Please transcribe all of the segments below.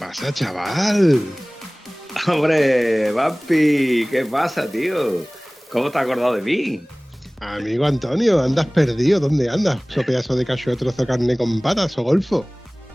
Pasa, chaval? Hombre, Vampi, ¿qué pasa, tío? ¿Cómo te has acordado de mí? Amigo Antonio, andas perdido. ¿Dónde andas? ¿So pedazo de cacho de trozo de carne con patas o golfo?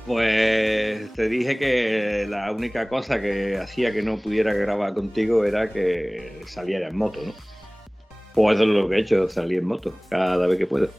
Pues te dije que la única cosa que hacía que no pudiera grabar contigo era que saliera en moto, ¿no? Pues eso es lo que he hecho, salir en moto cada vez que puedo.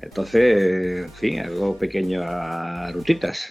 Entonces, en fin, algo pequeño a rutitas.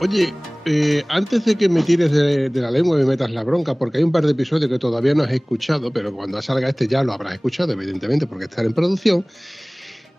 Oye, eh, antes de que me tires de, de la lengua y me metas la bronca, porque hay un par de episodios que todavía no has escuchado, pero cuando salga este ya lo habrás escuchado, evidentemente, porque está en producción.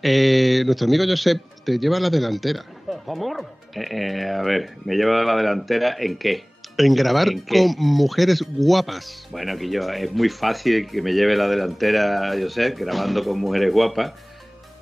Eh, nuestro amigo Josep te lleva a la delantera. ¿Amor? Eh, a ver, ¿me lleva a la delantera en qué? En grabar ¿En qué? con mujeres guapas. Bueno, que yo es muy fácil que me lleve la delantera, Josep, grabando con mujeres guapas,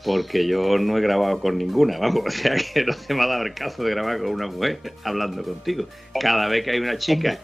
porque yo no he grabado con ninguna, vamos, o sea que no se me ha dado el caso de grabar con una mujer hablando contigo. Cada vez que hay una chica,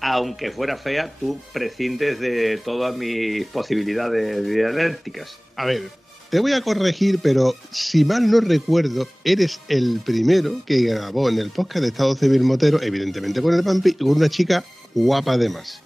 aunque fuera fea, tú prescindes de todas mis posibilidades dialécticas. A ver, te voy a corregir, pero si mal no recuerdo, eres el primero que grabó en el podcast de Estado Civil Motero, evidentemente con el Pampi, con una chica guapa además,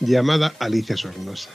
llamada Alicia Sornosa.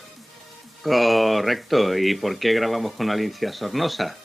Correcto. ¿Y por qué grabamos con Alicia Sornosa?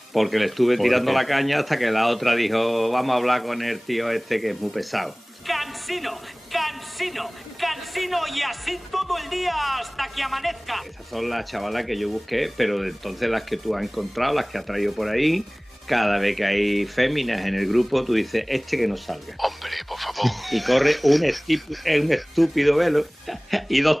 Porque le estuve ¿Por tirando qué? la caña hasta que la otra dijo, vamos a hablar con el tío este que es muy pesado. Cansino, cansino, cansino y así todo el día hasta que amanezca. Esas son las chavalas que yo busqué, pero de entonces las que tú has encontrado, las que has traído por ahí, cada vez que hay féminas en el grupo, tú dices, este que no salga. Hombre, por favor. Y corre un, estipu- un estúpido velo y dos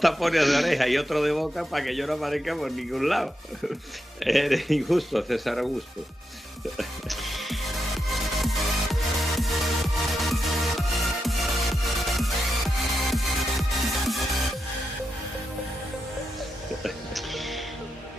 tapones de oreja y otro de boca para que yo no aparezca por ningún lado. Eres injusto, César Augusto.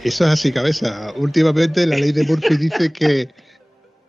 Eso es así, cabeza. Últimamente la ley de Murphy dice que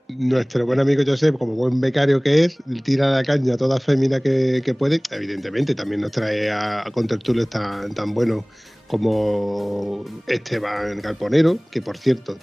nuestro buen amigo Josep, como buen becario que es, tira la caña a toda fémina que, que puede. Evidentemente, también nos trae a, a contertulios tan, tan buenos como Esteban Galponero, que por cierto,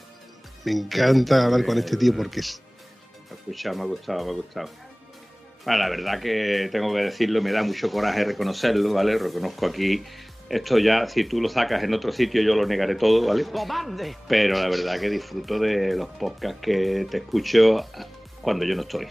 me encanta hablar con este tío porque es Me ha escuchado, me ha gustado, me ha gustado. Bueno, la verdad que tengo que decirlo, me da mucho coraje reconocerlo, ¿vale? Reconozco aquí, esto ya, si tú lo sacas en otro sitio, yo lo negaré todo, ¿vale? ¡Cobarde! Pero la verdad que disfruto de los podcasts que te escucho cuando yo no estoy.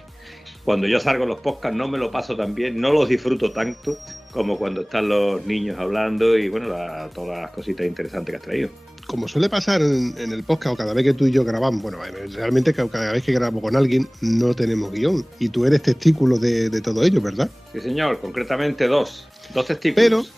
Cuando yo salgo en los podcasts no me lo paso tan bien, no los disfruto tanto como cuando están los niños hablando y bueno, la- todas las cositas interesantes que has traído. como suele pasar en, en el podcast o cada vez que tú y yo grabamos, bueno, eh, realmente ca- cada vez que grabamos con alguien no tenemos guion y tú eres testículo de, de todo ello, ¿verdad? Sí, señor, concretamente dos. Dos testículos.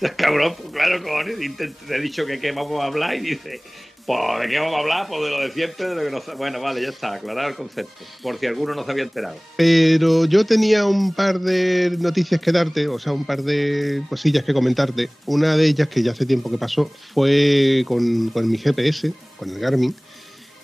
Pero Cabrón, pues claro, cojones, te he dicho que qué vamos a hablar y dice, pues de qué vamos a hablar, pues de lo de siempre, de lo que no Bueno, vale, ya está, aclarado el concepto, por si alguno no se había enterado. Pero yo tenía un par de noticias que darte, o sea, un par de cosillas que comentarte. Una de ellas, que ya hace tiempo que pasó, fue con, con mi GPS, con el Garmin,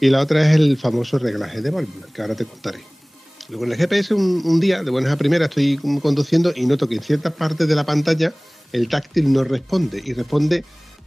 y la otra es el famoso reglaje de válvula, que ahora te contaré. Con el GPS un, día, de buenas a primeras, estoy conduciendo y noto que en ciertas partes de la pantalla el táctil no responde y responde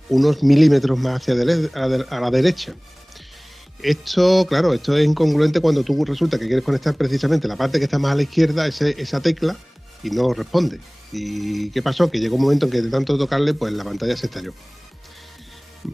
unos milímetros más hacia la, derecha. Esto, claro, esto es incongruente cuando tú resulta que quieres conectar precisamente la parte que está más a la izquierda, esa tecla, y no responde. ¿Y qué pasó? Que llegó un momento en que de tanto tocarle, pues la pantalla se estalló.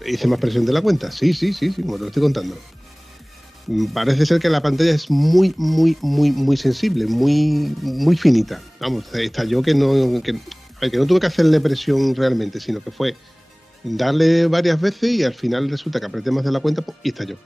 ¿Hice más presión de la cuenta? Sí, sí, sí, sí, como te lo estoy contando parece ser que la pantalla es muy, muy, muy, muy sensible, muy, muy finita. Vamos, está yo que no, que, que no tuve que hacerle presión realmente, sino que fue darle varias veces y al final resulta que apreté más de la cuenta pues, y estalló.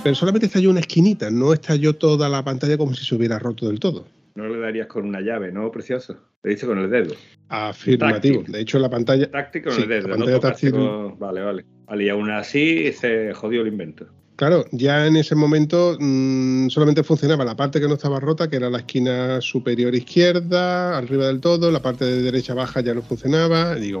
Pero solamente estalló una esquinita, no estalló toda la pantalla como si se hubiera roto del todo. No le darías con una llave, ¿no, precioso? Le dice con el dedo. Afirmativo. De hecho, la pantalla. Táctil con el dedo. La pantalla táctil... Vale, vale. Vale, y aún así se jodió el invento. Claro, ya en ese momento mmm, solamente funcionaba la parte que no estaba rota, que era la esquina superior izquierda, arriba del todo, la parte de derecha baja ya no funcionaba. Y digo,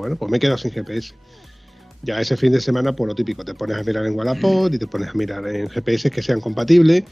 bueno, pues me he quedado sin GPS. Ya ese fin de semana, por pues lo típico, te pones a mirar en Wallapod y te pones a mirar en GPS que sean compatibles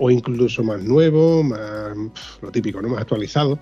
o incluso más nuevos, más lo típico, ¿no? Más actualizado,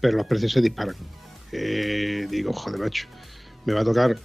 pero los precios se disparan. Eh, digo, joder, macho, me va a tocar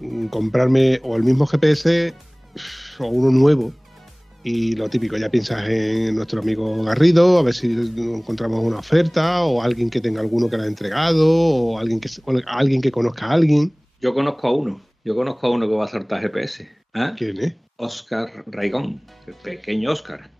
mm, comprarme o el mismo GPS o uno nuevo. Y lo típico, ya piensas en nuestro amigo Garrido, a ver si encontramos una oferta, o alguien que tenga alguno que lo ha entregado, o alguien que, alguien que conozca a alguien. Yo conozco a uno, yo conozco a uno que va a saltar GPS. ¿eh? ¿Quién es? Oscar Raigón, el pequeño Oscar.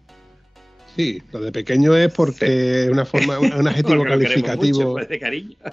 Sí, lo de pequeño es porque es una forma, un adjetivo calificativo. Mucho, de cariño.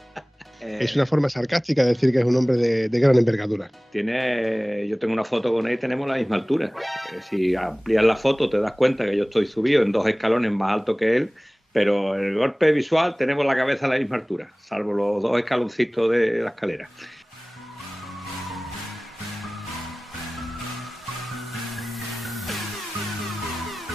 Es una forma sarcástica de decir que es un hombre de, de, gran envergadura. Tiene, yo tengo una foto con él y tenemos la misma altura. Eh, si amplías la foto te das cuenta que yo estoy subido en dos escalones más alto que él, pero el golpe visual tenemos la cabeza a la misma altura, salvo los dos escaloncitos de la escalera.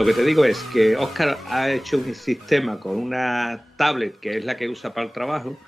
Lo que te digo es que Oscar ha hecho un sistema con una tablet que es la que usa para el trabajo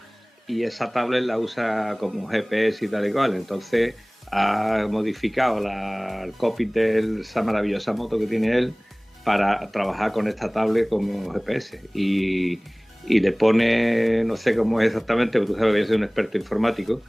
y esa tablet la usa como GPS y tal y cual. Entonces ha modificado la, el copy de esa maravillosa moto que tiene él para trabajar con esta tablet como GPS. Y, y le pone, no sé cómo es exactamente, porque tú sabes que yo soy un experto informático.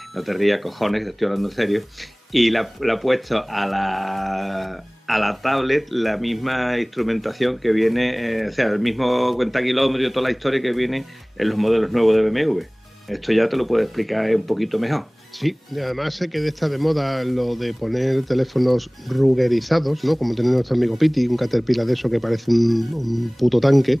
No te rías, cojones, estoy hablando en serio. Y la ha puesto a la a la tablet la misma instrumentación que viene, eh, o sea, el mismo cuenta kilómetros y toda la historia que viene en los modelos nuevos de BMW. Esto ya te lo puedo explicar un poquito mejor. Sí, además sé que está de moda lo de poner teléfonos ruggerizados, ¿no? Como tener nuestro amigo Piti, un Caterpillar de eso que parece un, un, puto tanque,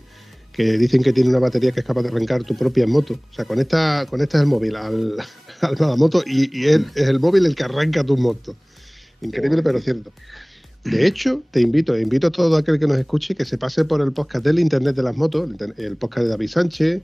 que dicen que tiene una batería que es capaz de arrancar tu propia moto. O sea, conecta, conectas el móvil al, a la moto y, y es, es el móvil el que arranca tu moto. Increíble, pero cierto. De hecho, te invito, invito a todo aquel que nos escuche que se pase por el podcast del Internet de las Motos, el podcast de David Sánchez,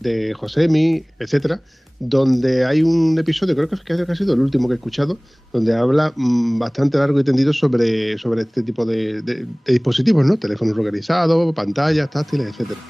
de Josemi, etcétera, donde hay un episodio, creo que ha sido el último que he escuchado, donde habla mmm, bastante largo y tendido sobre, sobre este tipo de, de, de dispositivos, ¿no? Teléfonos localizados, pantallas, táctiles, etcétera.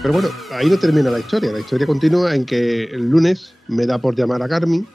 Pero bueno, ahí no termina la historia. La historia continúa en que el lunes me da por llamar a Carmen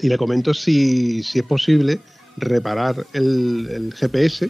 y le comento si, si es posible reparar el, GPS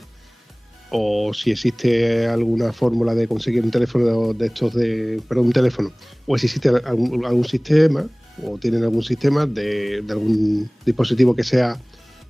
o si existe alguna fórmula de conseguir un teléfono de, estos de. Perdón, un teléfono. O si existe algún, algún sistema o tienen algún sistema de, de algún dispositivo que sea,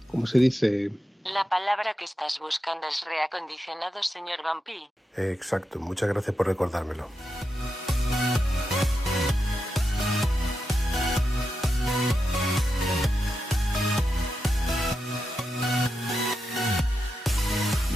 ¿cómo se dice? La palabra que estás buscando es reacondicionado, señor Vampi. Exacto, muchas gracias por recordármelo.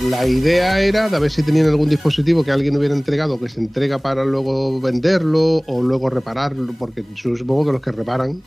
La idea era de ver si tenían algún dispositivo que alguien hubiera entregado que se entrega para luego venderlo o luego repararlo, porque supongo que los que reparan,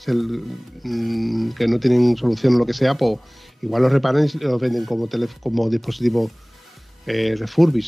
mm, que no tienen solución o lo que sea, pues igual los reparan y los venden como, como dispositivos eh,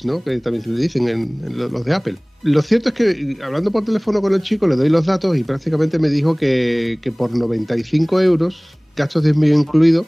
¿no? Que también se le dicen en, los de Apple. Lo cierto es que hablando por teléfono con el chico le doy los datos y prácticamente me dijo que, que por 95 euros, gastos de envío incluidos,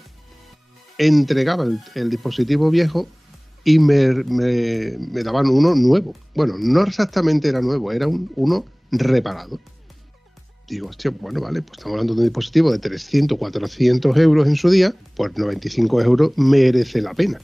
entregaba el, el, dispositivo viejo y me, me, me, daban uno nuevo. Bueno, no exactamente era nuevo, era un, uno reparado. Digo, hostia, bueno, vale, pues estamos hablando de un dispositivo de 300, 400 euros en su día, pues 95 euros merece la pena.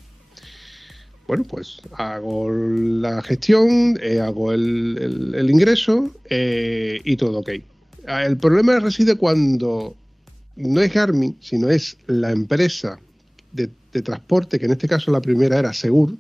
Bueno, pues hago la gestión, eh, hago el, el, ingreso eh, y todo ok. El problema reside cuando no es Garmin, sino es la empresa de, de, transporte, que en este caso la primera era Segur,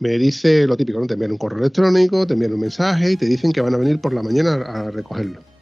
me dice lo típico, ¿no? Te envían un correo electrónico, te envían un mensaje y te dicen que van a venir por la mañana a recogerlo.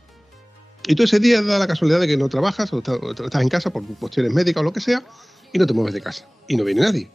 Y tú ese día da la casualidad de que no trabajas o estás en casa por cuestiones médicas o lo que sea y no te mueves de casa y no viene nadie.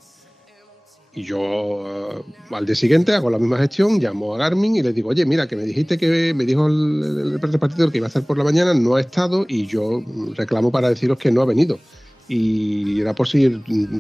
Y yo eh, al día siguiente hago la misma gestión, llamo a Garmin y le digo, oye, mira, que me dijiste que me dijo el, el repartidor que iba a estar por la mañana, no ha estado y yo reclamo para deciros que no ha venido. Y era por si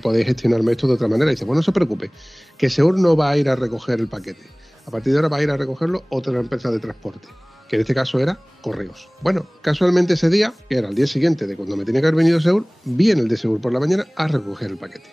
podéis gestionarme esto de otra manera. Dice, bueno, no se preocupe, que Seur no va a ir a recoger el paquete. A partir de ahora va a ir a recogerlo otra empresa de transporte, que en este caso era Correos. Bueno, casualmente ese día, que era el día siguiente de cuando me tenía que haber venido Seur, viene el de Seur por la mañana a recoger el paquete.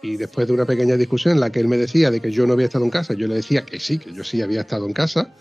Y después de una pequeña discusión en la que él me decía de que yo no había estado en casa, yo le decía que sí, que yo sí había estado en casa,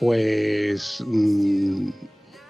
pues mmm,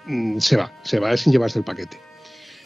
mmm, se va, se va sin llevarse el paquete.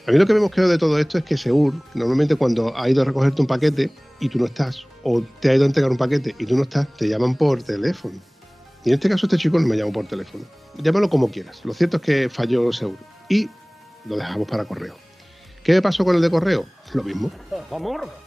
A mí lo que me hemos quedado de todo esto es que Seur, normalmente cuando ha ido a recogerte un paquete y tú no estás, o te ha ido a entregar un paquete y tú no estás, te llaman por teléfono. Y en este caso este chico no me llamó por teléfono. Llámalo como quieras. Lo cierto es que falló Seur y lo dejamos para correo. ¿Qué pasó con el de correo? Lo mismo.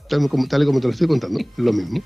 Tal, como, tal y como te lo estoy contando, lo mismo.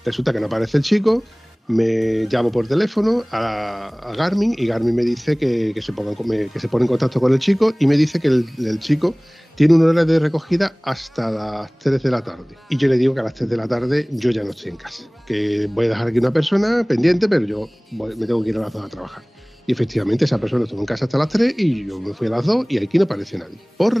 Resulta que no aparece el chico, me llamo por teléfono a, a Garmin y Garmin me dice que, que, se ponga, que, se pone en contacto con el chico y me dice que el, el, chico tiene un horario de recogida hasta las 3 de la tarde. Y yo le digo que a las 3 de la tarde yo ya no estoy en casa, que voy a dejar aquí una persona pendiente, pero yo me tengo que ir a las 2 a trabajar. Y efectivamente esa persona estuvo en casa hasta las 3 y yo me fui a las 2 y aquí no aparece nadie. Por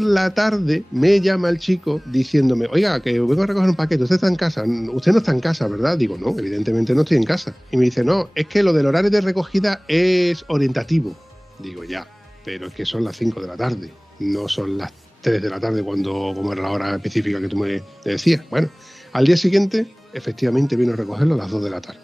la tarde me llama el chico diciéndome, oiga, que vengo a recoger un paquete, usted está en casa, usted no está en casa, ¿verdad? Digo, no, evidentemente no estoy en casa. Y me dice, no, es que lo del horario de recogida es orientativo. Digo, ya, pero es que son las 5 de la tarde, no son las 3 de la tarde cuando, como era la hora específica que tú me decías. Bueno, al día siguiente, efectivamente vino a recogerlo a las 2 de la tarde.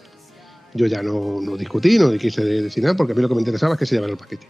Yo ya no, no discutí, no quise decir nada, porque a mí lo que me interesaba es que se llevara el paquete.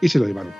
Y se lo llevaron.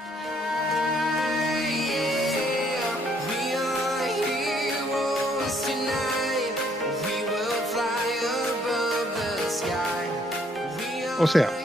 O sea,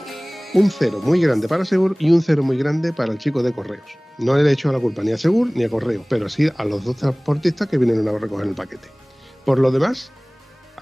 un cero muy grande para Segur y un cero muy grande para el chico de Correos. No le he hecho la culpa ni a Segur ni a Correos, pero sí a los dos transportistas que vinieron a recoger el paquete. Por lo demás,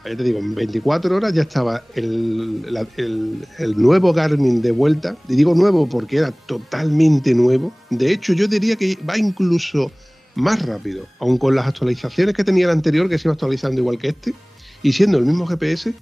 ya te digo, en 24 horas ya estaba el, el, nuevo Garmin de vuelta. Y digo nuevo porque era totalmente nuevo. De hecho, yo diría que va incluso más rápido, aun con las actualizaciones que tenía el anterior, que se iba actualizando igual que este, y siendo el mismo GPS,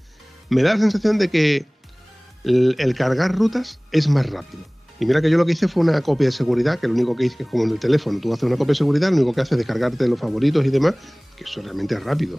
me da la sensación de que el, cargar rutas es más rápido. Y mira que yo lo que hice fue una copia de seguridad, que lo único que hice es como en el teléfono. Tú haces una copia de seguridad, lo único que haces es descargarte los favoritos y demás, que eso realmente es rápido.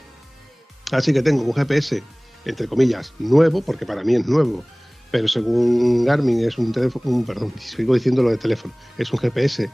Así que tengo un GPS, entre comillas, nuevo, porque para mí es nuevo, pero según Garmin es un teléfono, un, perdón, sigo diciendo lo de teléfono, es un GPS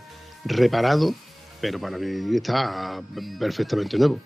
reparado, pero para mí está perfectamente nuevo.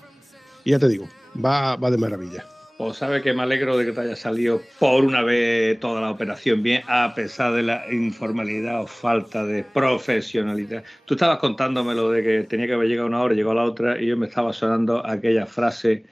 Y ya te digo, va, va de maravilla. Pues sabe que me alegro de que te haya salido por una vez toda la operación bien, a pesar de la informalidad o falta de profesionalidad. Tú estabas contándome lo de que tenía que haber llegado una hora llegó la otra, y yo me estaba sonando aquella frase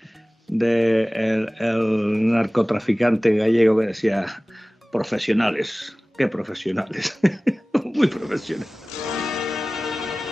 de el, el, narcotraficante gallego que decía profesionales. ¿Qué profesionales? muy profesionales.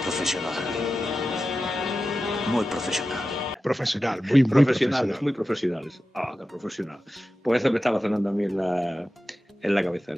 Profesional. Muy profesional. Profesional, muy, muy profesionales, profesional. muy profesionales. Ah, qué profesional. Pues eso me estaba sonando a mí en la, en la cabeza.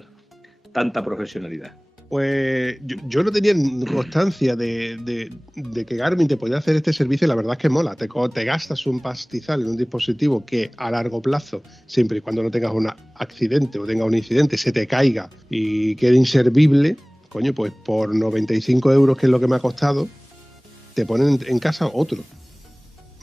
Tanta profesionalidad. Pues yo, yo, no tenía constancia de, de, de, que Garmin te podía hacer este servicio y la verdad es que mola. Te, te, gastas un pastizal en un dispositivo que a largo plazo, siempre y cuando no tengas un accidente o tengas un incidente, se te caiga y quede inservible, coño, pues por 95 euros, que es lo que me ha costado, te ponen en casa otro.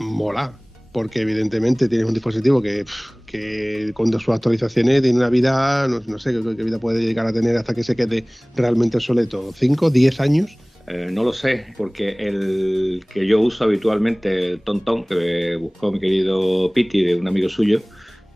Mola, porque evidentemente tienes un dispositivo que, que con sus actualizaciones tiene una vida, no, no sé qué, vida puede llegar a tener hasta que se quede realmente obsoleto. ¿5, 10 años? Eh, no lo sé, porque el que yo uso habitualmente, el Tontón, que buscó mi querido Piti, de un amigo suyo,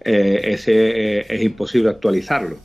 eh, ese eh, es imposible actualizarlo.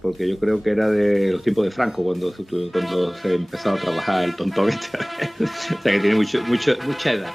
Porque yo creo que era de los tiempos de Franco cuando, cuando se empezó a trabajar el tontón este. o sea que tiene mucho, mucho, mucha edad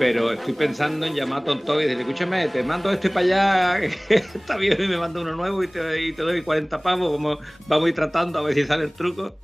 pero estoy pensando en llamar a Tonto y decirle, escúchame, te mando este para allá, está bien, y me manda uno nuevo y te, y te doy 40 pavos, como vamos a ir tratando a ver si sale el truco.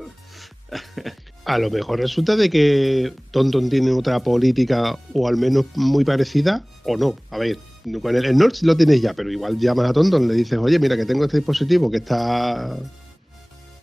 A lo mejor resulta de que Tonton tiene otra política, o al menos muy parecida, o no. A ver, con el, el Nord lo tienes ya, pero igual llamas a Tonton, le dices, oye, mira que tengo este dispositivo que está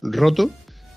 roto,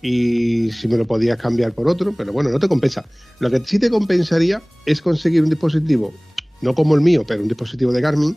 y si me lo podías cambiar por otro, pero bueno, no te compensa. Lo que sí te compensaría es conseguir un dispositivo no como el mío, pero un dispositivo de Garmin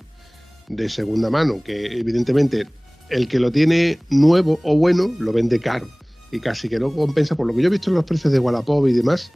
de segunda mano, que evidentemente el que lo tiene nuevo o bueno lo vende caro y casi que no compensa, por lo que yo he visto en los precios de Wallapop y demás,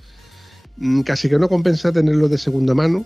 mm, casi que no compensa tenerlo de segunda mano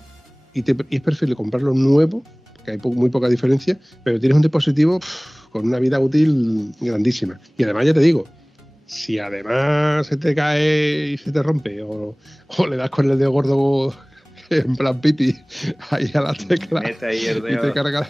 y, te- y es preferible comprarlo nuevo, que hay muy poca diferencia, pero tienes un dispositivo con una vida útil grandísima. Y además ya te digo, si además se te cae y se te rompe o, o le das con el dedo gordo en plan pipi ahí a la tecla ahí el y te dedo. carga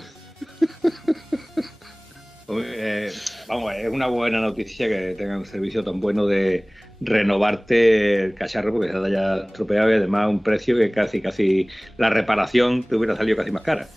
Eh, vamos, es una buena noticia que tengan un servicio tan bueno de renovarte el cacharro porque se haya estropeado y además un precio que casi casi la reparación te hubiera salido casi más cara.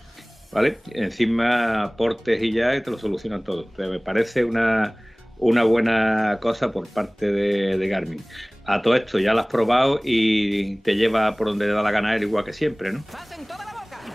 ¿Vale? Encima aportes y ya y te lo solucionan todo. Me parece una, una buena cosa por parte de, Garmin. A todo esto ya lo has probado y te lleva por donde le da la gana él igual que siempre, ¿no?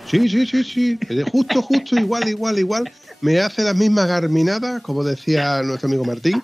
Sí, sí, sí, sí. Eh, Justo, justo, igual, igual, igual. Me hace las mismas garminadas, como decía nuestro amigo Martín.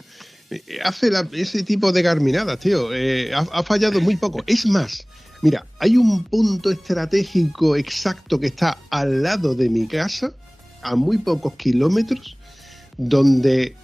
Eh, Hace ese tipo de garminadas, tío. Eh, ha fallado muy poco. Es más, mira, hay un punto estratégico exacto que está al lado de mi casa, a muy pocos kilómetros, donde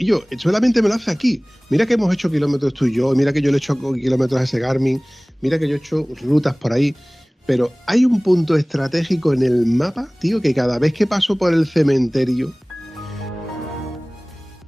y yo solamente me lo hace aquí. Mira que hemos hecho kilómetros tú y yo, mira que yo le he hecho kilómetros a ese Garmin, mira que yo he hecho rutas por ahí. Pero hay un punto estratégico en el mapa, tío, que cada vez que paso por el cementerio,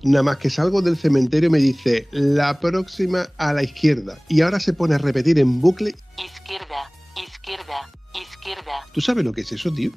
nada más que salgo del cementerio me dice la próxima a la izquierda. Y ahora se pone a repetir en bucle. Izquierda, izquierda, izquierda. ¿Tú sabes lo que es eso, tío?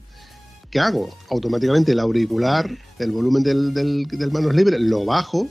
¿Qué hago? Automáticamente el auricular, el volumen del, del, manos libres, lo bajo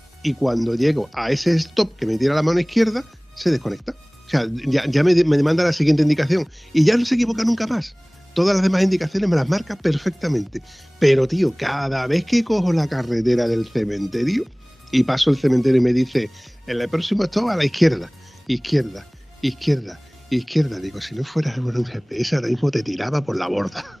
y cuando llego a ese stop que me tira la mano izquierda, se desconecta. O sea, ya, ya me, me manda la siguiente indicación y ya no se equivoca nunca más. Todas las demás indicaciones me las marca perfectamente. Pero, tío, cada vez que cojo la carretera del cementerio y paso el cementerio y me dice, en el próximo stop a la izquierda, izquierda, izquierda, izquierda, digo, si no fuera un GPS ahora mismo te tiraba por la borda.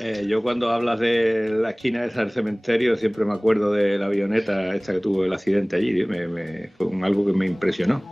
Eh, yo cuando hablas de la esquina esa del cementerio siempre me acuerdo de la avioneta esta que tuvo el accidente allí. Me- me- fue un- algo que me impresionó.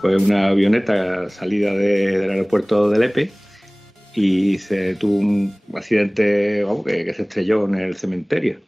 Fue una avioneta salida de- del aeropuerto de Lepe y se tuvo un accidente vamos, que, que se estrelló en el cementerio.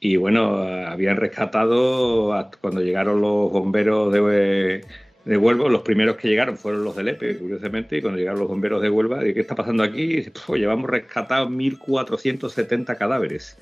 Y bueno, habían rescatado cuando llegaron los bomberos de, de Huelva, los primeros que llegaron fueron los del EPE, curiosamente, y cuando llegaron los bomberos de Huelva, ¿de qué está pasando aquí? "Pues, llevamos rescatados 1.470 cadáveres.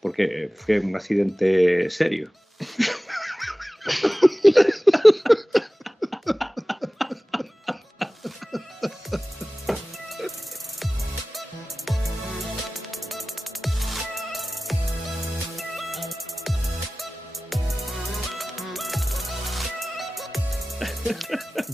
Porque fue un accidente serio.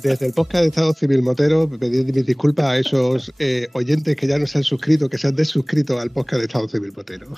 Desde el podcast de Estado Civil Motero, pedir mis disculpas a esos eh, oyentes que ya no se han suscrito, que se han desuscrito al podcast de Estado Civil Motero.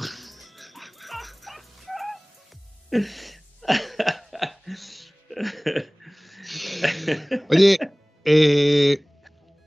Oye, eh,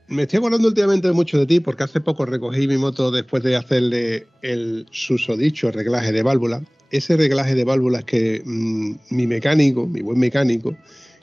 me estoy acordando últimamente mucho de ti porque hace poco recogí mi moto después de hacerle el susodicho reglaje de válvula. Ese reglaje de válvulas que mm, mi mecánico, mi buen mecánico,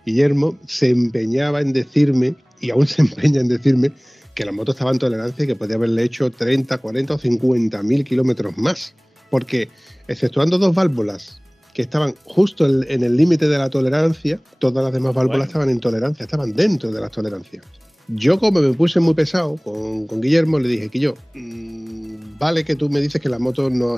Guillermo, se empeñaba en decirme, y aún se empeña en decirme, que la moto estaba en tolerancia y que podía haberle hecho 30, 40 o 50 mil kilómetros más. Porque, exceptuando dos válvulas que estaban justo en, en el límite de la tolerancia, todas las demás válvulas Bueno. estaban en tolerancia, estaban dentro de las tolerancias. Yo, como me puse muy pesado con, con Guillermo, le dije que yo, mm, vale que tú me dices que la moto no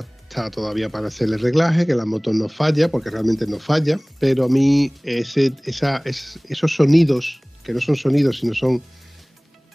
está todavía para hacerle reglaje, que la moto no falla, porque realmente no falla, pero a mí ese, esa, es- esos sonidos, que no son sonidos, sino son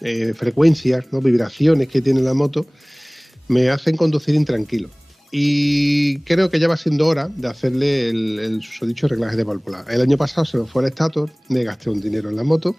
eh, frecuencias, ¿no? vibraciones que tiene la moto, me hacen conducir intranquilo. Y creo que ya va siendo hora de hacerle el, el susodicho reglaje de válvula. El año pasado se me fue el estator, me gasté un dinero en la moto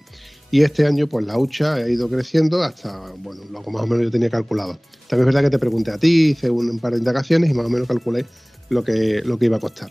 y este año pues la hucha ha ido creciendo hasta, bueno, lo que más o menos yo tenía calculado. También es verdad que te pregunté a ti, hice un, par de indagaciones y más o menos calculé lo que, lo que iba a costar.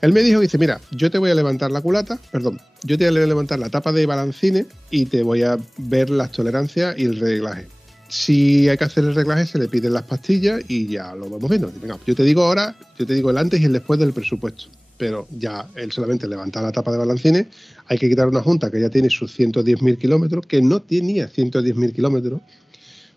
Él me dijo, dice, mira, yo te voy a levantar la culata, perdón, yo te voy a levantar la tapa de balancine y te voy a ver las tolerancias y el reglaje. Si hay que hacer el reglaje, se le piden las pastillas y ya lo vamos viendo. Venga, yo te digo ahora, yo te digo el antes y el después del presupuesto. Pero ya él solamente levanta la tapa de balancines. Hay que quitar una junta que ya tiene sus 110.000 kilómetros, que no tenía 110.000 kilómetros,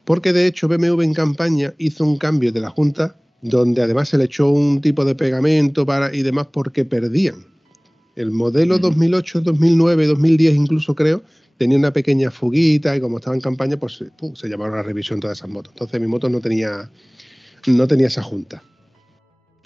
porque de hecho BMW en campaña hizo un cambio de la junta donde además se le echó un tipo de pegamento para y demás porque perdían. El modelo 2008, 2009, 2010 incluso creo, tenía una pequeña fuguita y como estaba en campaña, pues se llamaron a revisión todas esas motos. Entonces mi moto no tenía, no tenía esa junta.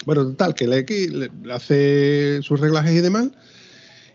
Bueno, total, que le, le hace sus reglajes y demás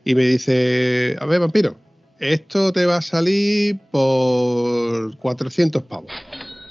y me dice, a ver, vampiro, esto te va a salir por 400 pavos.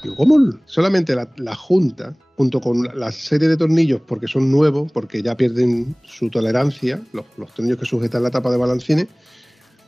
Digo, ¿cómo? Solamente la, junta, junto con la serie de tornillos, porque son nuevos, porque ya pierden su tolerancia, los, tornillos que sujetan la tapa de balancines,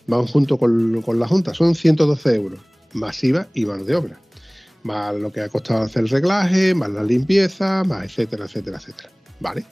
van junto con, con la junta. Son 112 euros, masiva y mano de obra. Más lo que ha costado hacer el reglaje, más la limpieza, más etcétera, etcétera, etcétera. ¿Vale?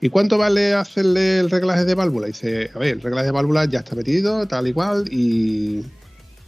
¿Y cuánto vale hacerle el reglaje de válvula? Dice, a ver, el reglaje de válvula ya está metido, tal y cual, y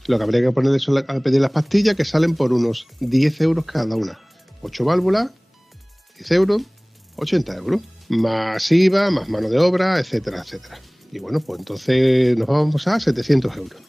lo que habría que poner es a pedir las pastillas que salen por unos 10 euros cada una. 8 válvulas, 10 euros, 80 euros. Más IVA, más mano de obra, etcétera, etcétera. Y bueno, pues entonces nos vamos a 700 euros.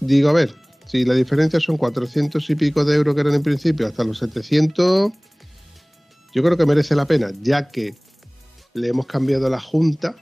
Digo, a ver, si la diferencia son 400 y pico de euros que eran en principio hasta los 700, yo creo que merece la pena, ya que le hemos cambiado la junta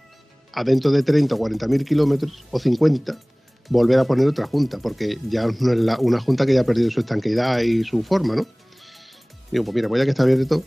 a dentro de 30 o 40 mil kilómetros o 50 volver a poner otra junta, porque ya no es una junta que ya ha perdido su estanqueidad y su forma, ¿no? Digo, pues mira, pues ya que está abierto,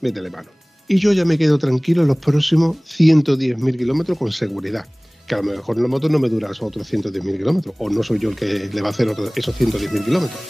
métele mano. Y yo ya me quedo tranquilo en los próximos 110.000 kilómetros con seguridad. Que a lo mejor la moto no me dura esos otros 110.000 kilómetros, o no soy yo el que le va a hacer esos 110.000 kilómetros.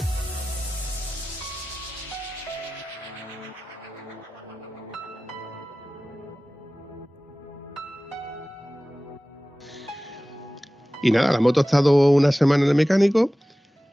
Y nada, la moto ha estado una semana en el mecánico,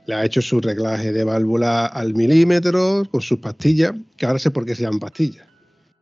le ha hecho su reglaje de válvula al milímetro, con sus pastillas, que ahora sé por qué se llaman pastillas.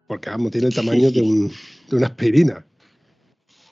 Porque vamos, tiene el tamaño de, una aspirina.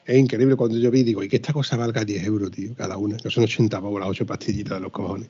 Es increíble cuando yo vi, digo, y que esta cosa valga 10 euros, tío, cada una, que son 80 pavos las 8 pastillitas de los cojones.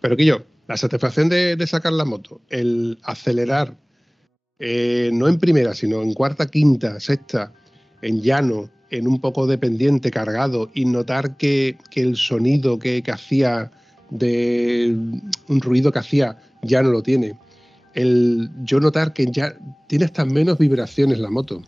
Pero que yo, la satisfacción de, sacar la moto, el acelerar, eh, no en primera, sino en cuarta, quinta, sexta, en llano, en un poco de pendiente cargado y notar que, el sonido que, hacía de un ruido que hacía ya no lo tiene. El yo notar que ya tiene hasta menos vibraciones la moto.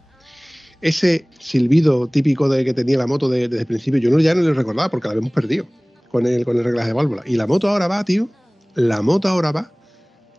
Ese silbido típico de que tenía la moto desde el principio, yo no, ya no lo recordaba porque la habíamos perdido con el, con el reglaje de válvula. Y la moto ahora va, tío. La moto ahora va.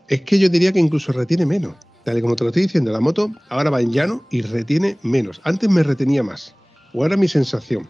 Es que yo diría que incluso retiene menos. Tal y como te lo estoy diciendo, la moto ahora va en llano y retiene menos. Antes me retenía más o era mi sensación.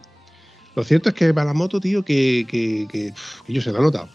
Lo cierto es que para la moto, tío, que, que, yo se la he notado.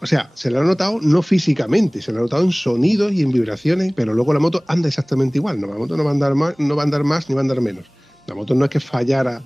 O sea, se la ha notado no físicamente, se la ha notado en sonidos y en vibraciones, pero luego la moto anda exactamente igual. No, la moto no va a andar más, no va a andar más ni va a andar menos. La moto no es que fallara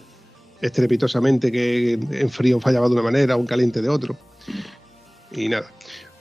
estrepitosamente, que en frío fallaba de una manera o en caliente de otro. Y nada.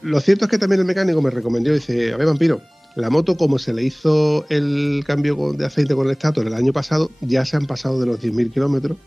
Lo cierto es que también el mecánico me recomendó, dice, a ver, vampiro, la moto, como se le hizo el cambio de aceite con el estator el año pasado, ya se han pasado de los 10.000 kilómetros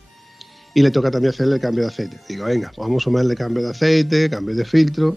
y le toca también hacerle el cambio de aceite. Digo, venga, vamos a sumarle cambio de aceite, cambio de filtro.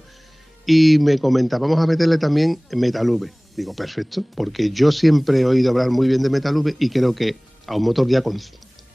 Y me comenta, vamos a meterle también Metalube. Digo, perfecto, porque yo siempre he oído hablar muy bien de Metalube y creo que a un motor ya con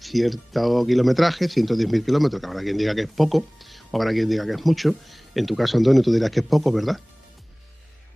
cierto kilometraje, 110.000 kilómetros, que habrá quien diga que es poco, o habrá quien diga que es mucho. En tu caso, Antonio, tú dirás que es poco, ¿verdad?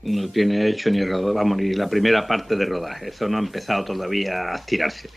No tiene hecho ni vamos, ni la primera parte de rodaje. Eso no ha empezado todavía a estirarse.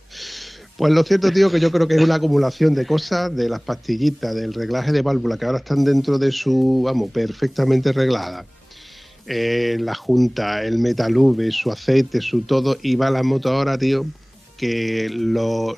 Pues lo cierto, tío, que yo creo que es una acumulación de cosas, de las pastillitas, del reglaje de válvula, que ahora están dentro de su, vamos, perfectamente reglada. Eh, la junta, el metalube, su aceite, su todo, y va la moto ahora, tío, que los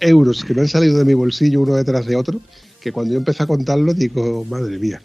euros que me han salido de mi bolsillo uno detrás de otro, que cuando yo empecé a contarlo digo, madre mía.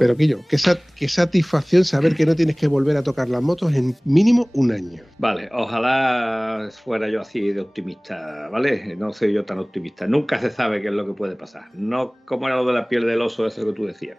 Pero Quillo, qué, qué satisfacción saber que no tienes que volver a tocar las motos en mínimo un año. Vale, ojalá fuera yo así de optimista, ¿vale? No soy yo tan optimista. Nunca se sabe qué es lo que puede pasar. No como era lo de la piel del oso, eso que tú decías.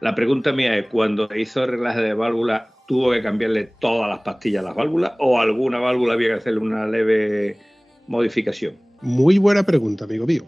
La pregunta mía es, cuando hizo el reglaje de válvula, tuvo que cambiarle todas las pastillas a las válvulas o alguna válvula había que hacerle una leve modificación? Muy buena pregunta, amigo mío.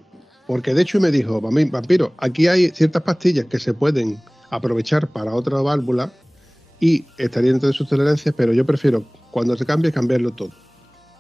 Porque de hecho me dijo, "Vampi- vampiro, aquí hay ciertas pastillas que se pueden aprovechar para otra válvula y estarían dentro de sus tolerancias, pero yo prefiero cuando se cambie cambiarlo todo.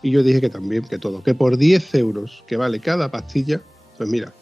Y yo dije que también, que todo, que por 10 euros que vale cada pastilla, pues mira,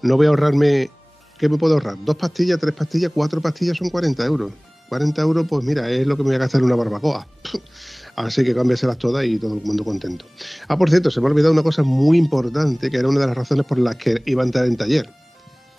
no voy a ahorrarme, ¿qué me puedo ahorrar? ¿Dos pastillas, tres pastillas, cuatro pastillas son 40 euros? 40 euros, pues mira, es lo que me voy a gastar en una barbacoa. Así que cámbiaselas todas y todo el mundo contento. Ah, por cierto, se me ha olvidado una cosa muy importante, que era una de las razones por las que iba a entrar en taller.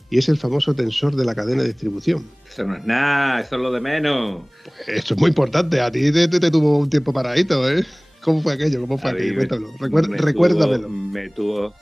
Y es el famoso tensor de la cadena de distribución. Eso no es nada, eso es lo de menos. Esto es muy importante. A ti te, te- te tuvo un tiempo paradito, ¿eh? ¿Cómo fue aquello? ¿Cómo fue aquello? Cuéntalo. me- Recuer- me recuérdamelo. tuvo- me tuvo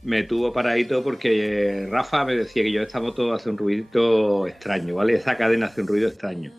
me tuvo paradito porque eh, Rafa me decía que yo esta moto hace un ruidito extraño, ¿vale? Esa cadena hace un ruido extraño.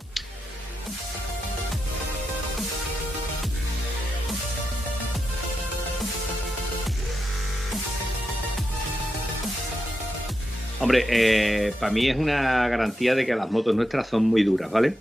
Hombre, para mí es una garantía de que las motos nuestras son muy duras, ¿vale?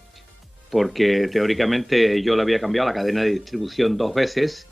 Porque teóricamente yo le había cambiado la cadena de distribución dos veces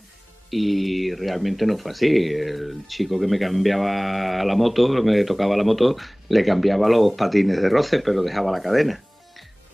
y realmente no fue así. El chico que me cambiaba la moto, me tocaba la moto, le cambiaba los patines de roce, pero dejaba la cadena,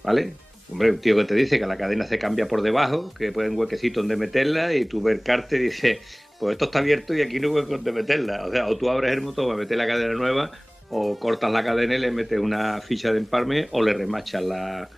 ¿vale? Hombre, un tío que te dice que la cadena se cambia por debajo, que puede un huequecito donde meterla y tú ver carte y dices, pues esto está abierto y aquí no hueco donde meterla. O sea, o tú abres el motor para meter la cadena nueva o cortas la cadena y le metes una ficha de empalme o le remachas la,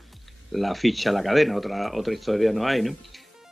la ficha a la cadena. Otra, otra historia no hay, ¿no?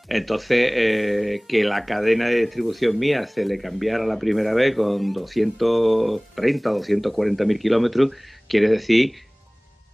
Entonces, eh, que la cadena de distribución mía se le cambiara la primera vez con 230, 240 mil kilómetros, quiere decir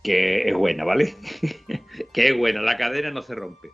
que es buena, ¿vale? que es buena, la cadena no se rompe.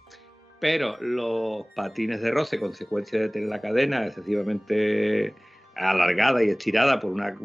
Pero los patines de roce, consecuencia de tener la cadena excesivamente alargada y estirada por una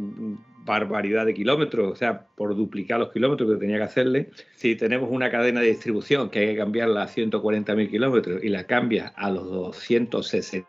barbaridad de kilómetros, o sea, por duplicar los kilómetros que tenía que hacerle. Si tenemos una cadena de distribución que hay que cambiarla a 140.000 kilómetros y la cambias a los 260.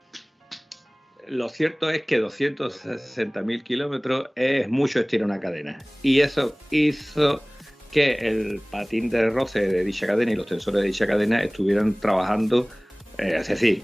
Lo cierto es que 260.000 kilómetros es mucho estirar una cadena. Y eso hizo que el patín de roce de dicha cadena y los tensores de dicha cadena estuvieran trabajando, eh, es decir,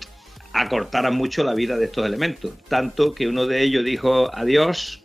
acortaran mucho la vida de estos elementos. Tanto que uno de ellos dijo adiós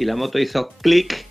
y la moto hizo clic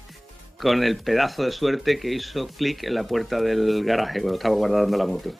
con el pedazo de suerte que hizo clic en la puerta del garaje cuando estaba guardando la moto.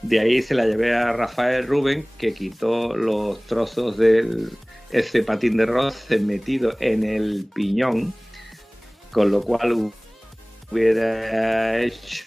De ahí se la llevé a Rafael Rubén, que quitó los trozos de ese patín de roce metido en el piñón, con lo cual hubiera hecho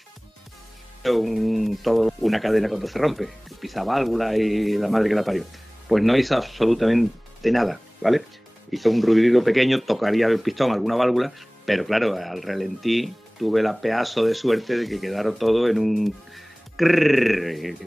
una cadena cuando se rompe, pisa válvula y la madre que la parió. Pues no hizo absolutamente nada, ¿vale? Hizo un ruido pequeño, tocaría el pistón, alguna válvula, pero claro, al relentí tuve la pedazo de suerte de que quedaron todo en un...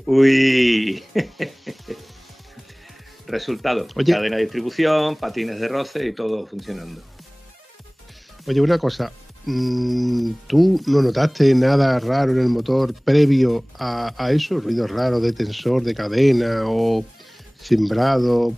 Uy. Resultado, Oye. cadena de distribución, patines de roce y todo funcionando. Oye, una cosa. mm, ¿Tú no notaste nada raro en el motor previo a, a eso? ¿Ruidos raros de tensor, de cadena o cimbrado?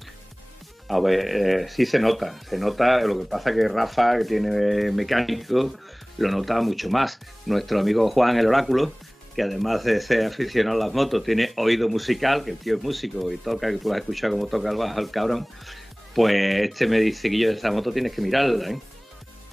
A ver, eh, sí se nota, se nota. Lo que pasa que Rafa, que tiene mecánico, lo nota mucho más. Nuestro amigo Juan, el oráculo, que además de ser aficionado a las motos, tiene oído musical, que el tío es músico y toca, que tú has escuchado cómo toca el bajo el cabrón. Pues este me dice que yo esa moto tienes que mirarla, ¿eh?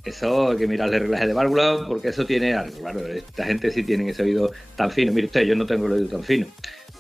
Eso hay que mirarle reglaje de válvula porque eso tiene algo. Claro, esta gente sí tiene ese oído tan fino. Mire usted, yo no tengo el oído tan fino.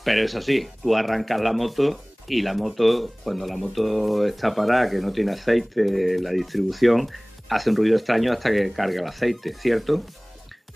Pero eso sí, tú arrancas la moto y la moto, cuando la moto está parada, que no tiene aceite, la distribución hace un ruido extraño hasta que carga el aceite, ¿cierto?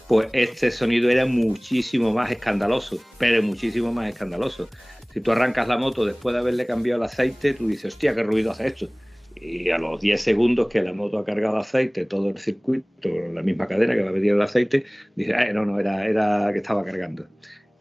Pues este sonido era muchísimo más escandaloso, pero muchísimo más escandaloso. Si tú arrancas la moto después de haberle cambiado el aceite, tú dices, hostia, qué ruido hace esto. Y a los 10 segundos que la moto ha cargado aceite, todo el circuito, la misma cadena que va a medir el aceite, dice, eh, no, no, era, era que estaba cargando.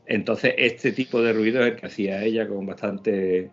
Entonces, este tipo de ruido es el que hacía ella con bastante.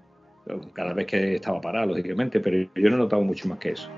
Cada vez que estaba parada, lógicamente, pero yo no he notado mucho más que eso.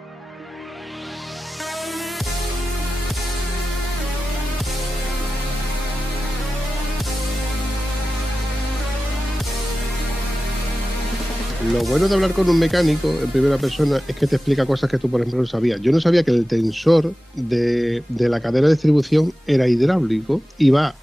Lo bueno de hablar con un mecánico en primera persona es que te explica cosas que tú, por ejemplo, no sabías. Yo no sabía que el tensor de, de la cadena de distribución era hidráulico y va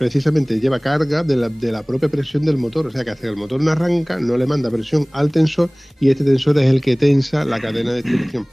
precisamente lleva carga de la, de la propia presión del motor. O sea que hace que el motor no arranca, no le manda presión al tensor y este tensor es el que tensa la cadena de distribución.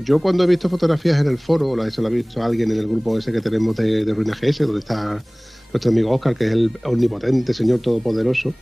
Yo cuando he visto fotografías en el foro, o eso lo ha visto alguien en el grupo ese que tenemos de, de Ruina GS, donde está nuestro amigo Oscar, que es el omnipotente, señor todopoderoso,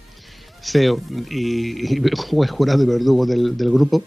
CEO y, y juez jurado y verdugo del, del grupo,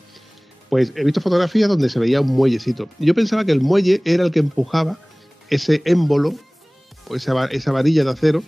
pues he visto fotografías donde se veía un muellecito. Yo pensaba que el muelle era el que empujaba ese émbolo, esa, esa varilla de acero,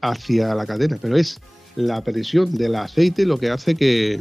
hacia la cadena, pero es la presión del aceite lo que hace que,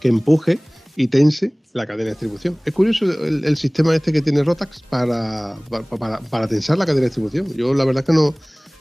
que empuje y tense la cadena de distribución. Es curioso el, sistema este que tiene Rotax para, para, para- tensar la cadena de distribución. Yo la verdad que no,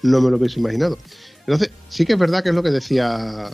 no me lo hubiese imaginado. Entonces, sí que es verdad que es lo que decía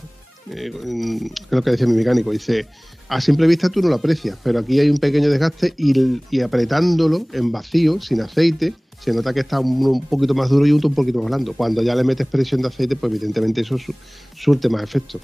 eh, mm, es lo que decía mi mecánico. Dice, a simple vista tú no lo aprecias, pero aquí hay un pequeño desgaste y, apretándolo en vacío, sin aceite, se nota que está un, un poquito más duro y un poquito más blando. Cuando ya le metes presión de aceite, pues evidentemente eso su- surte más efecto.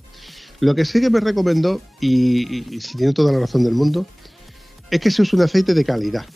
Lo que sí que me recomendó, y, si tiene toda la razón del mundo, es que se use un aceite de calidad.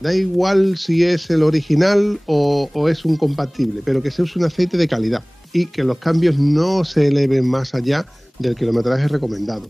Da igual si es el original o es un compatible, pero que se use un aceite de calidad y que los cambios no se eleven más allá del kilometraje recomendado.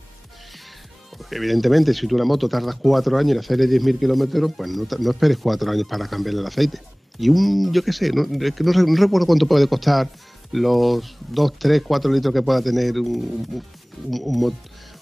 Porque evidentemente, si tú una moto tardas cuatro años en hacerle 10.000 kilómetros, pues no, no esperes cuatro años para cambiarle el aceite. Y un, yo qué sé, no, no no recuerdo cuánto puede costar los 2, 3, 4 litros que pueda tener un- un- un-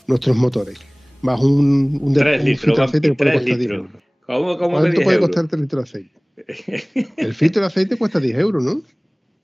nuestros motores. Más un, un, de- Tres un litros, filtro de aceite que puede costar 10 litros. euros. ¿Cómo, cómo ¿Cuánto 10 puede euros? costar 3 litros de aceite? El filtro de aceite cuesta 10 euros, ¿no?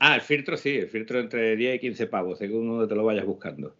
Ah, el filtro sí, el filtro entre 10 y 15 pavos, según donde te lo vayas buscando.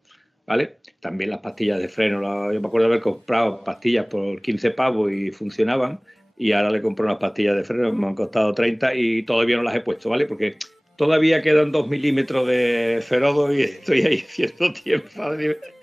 ¿Vale? También las pastillas de freno. Yo me acuerdo de haber comprado pastillas por 15 pavos y funcionaban. Y ahora le compré unas pastillas de freno, me han costado 30 y todavía no las he puesto, ¿vale? Porque todavía quedan 2 milímetros de ferodo y estoy ahí haciendo tiempo.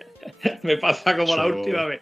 Me pasa como la última vez.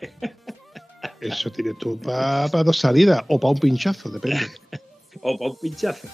Eso tienes tú para dos salidas o para un pinchazo, depende. O para un pinchazo.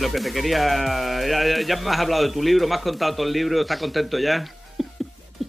Lo que te quería. Ya, ya- me has hablado de tu libro, me has contado todo el libro, ¿estás contento ya?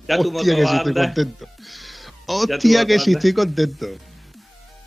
Ya tu moto Hostia, que sí estoy contento. Hostia, que sí estoy contento.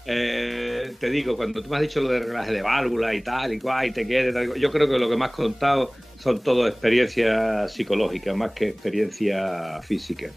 Eh, te digo, cuando tú me has dicho lo de reglaje de válvula y tal y cual, y te quedes, tal yo creo que lo que me has contado son todo experiencias psicológicas más que experiencia física.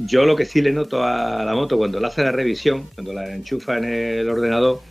Yo lo que sí le noto a la moto cuando le hace la revisión, cuando la enchufa en el ordenador,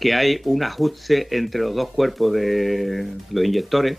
que hay un ajuste entre los dos cuerpos de los inyectores,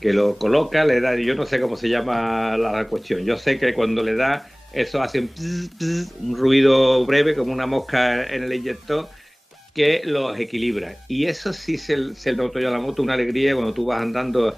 que lo coloca, le da, yo no sé cómo se llama la cuestión, yo sé que cuando le da, eso hace un, ruido breve como una mosca en el inyector que los equilibra. Y eso sí se, se notó yo a la moto, una alegría cuando tú vas andando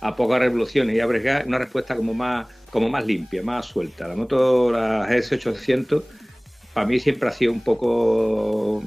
a pocas revoluciones y abres gas, una respuesta como más, como más limpia, más suelta. La moto, la GS800, para mí siempre ha sido un poco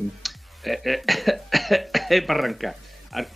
eh, eh, para arrancar.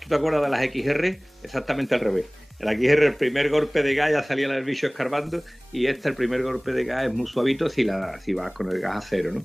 ¿Tú te acuerdas de las XR? Exactamente al revés. El XR, el primer golpe de gas ya salía el bicho escarbando y este, el primer golpe de gas es muy suavito si, la, si vas con el gas a cero, ¿no?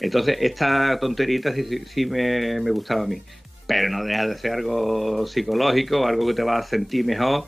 Entonces, esta tonterita sí, sí, me gustaba a mí. Pero no deja de ser algo psicológico, algo que te va a sentir mejor,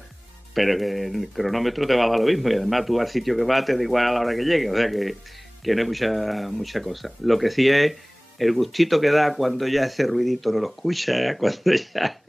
pero que el cronómetro te va a dar lo mismo. Y además tú al sitio que vas te da igual a la hora que llegue. O sea que, que no hay mucha, mucha cosa. Lo que sí es el gustito que da cuando ya ese ruidito no lo escucha, cuando ya...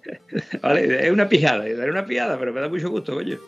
vale, es una pijada, es una pijada, pero me da mucho gusto, coño.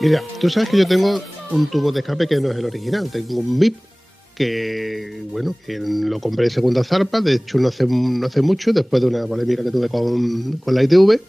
Mira, tú sabes que yo tengo un tubo de escape que no es el original. Tengo un MIP que, bueno, que lo compré en segunda zarpa. De hecho, no hace, no hace mucho, después de una polémica que tuve con, con la ITV,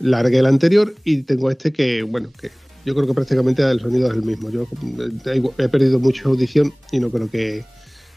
largué el anterior y tengo este que, bueno, que yo creo que prácticamente el sonido es el mismo. Yo eh, he perdido mucha audición y no creo que,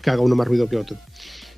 haga uno más ruido que otro.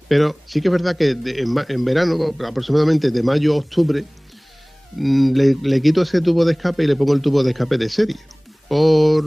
Pero sí que es verdad que en, verano, aproximadamente de mayo a octubre, mmm, le, le, quito ese tubo de escape y le pongo el tubo de escape de serie. Por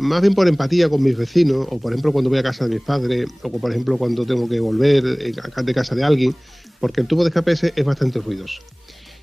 más bien por empatía con mis vecinos, o por ejemplo cuando voy a casa de mis padres, o por ejemplo cuando tengo que volver de casa de alguien, porque el tubo de escape ese es bastante ruidoso.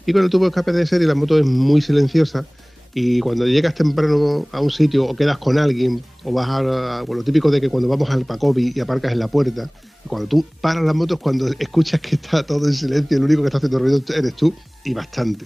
Y con el tubo de escape de serie la moto es muy silenciosa y cuando llegas temprano a un sitio o quedas con alguien o vas a, bueno, lo típico de que cuando vamos al Pacobi y aparcas en la puerta, cuando tú paras las motos, cuando escuchas que está todo en silencio, el único que está haciendo ruido eres tú y bastante.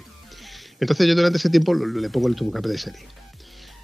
Entonces yo durante ese tiempo le pongo el tubo de escape de serie.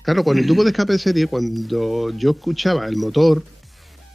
Claro, con el tubo de escape de serie, cuando yo escuchaba el motor,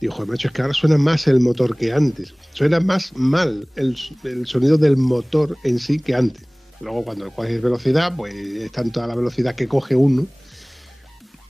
digo, joder, macho, es que ahora suena más el motor que antes. Suena más mal el, el sonido del motor en sí que antes. Luego cuando coges velocidad, pues es tanta la velocidad que coge uno,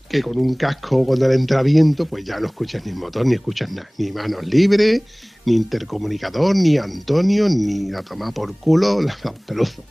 que con un casco cuando le entra viento, pues ya no escuchas ni motor, ni escuchas nada. Ni manos libres, ni intercomunicador, ni Antonio, ni la toma por culo, la peluzo.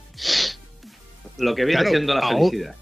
Lo que viene Claro, siendo la ahora- felicidad.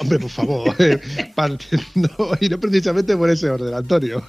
Hombre, por favor, eh, partiendo, y no precisamente por ese orden, Antonio.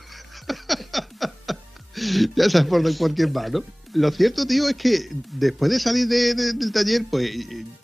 ya sabes por cualquier va, ¿no? Lo cierto, tío, es que después de salir de- de- del taller, pues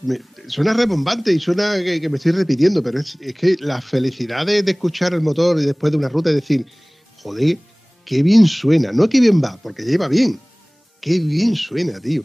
me- suena rebombante y suena que, me estoy repitiendo, pero es, que la felicidad de, escuchar el motor y después de una ruta y decir, joder, qué bien suena, no qué bien va, porque lleva bien, qué bien suena, tío.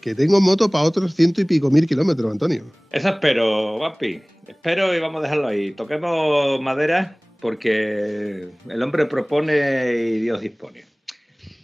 Que tengo moto para otros ciento y pico mil kilómetros, Antonio. Eso espero, Vampi. Espero y vamos a dejarlo ahí. Toquemos madera porque el hombre propone y Dios dispone.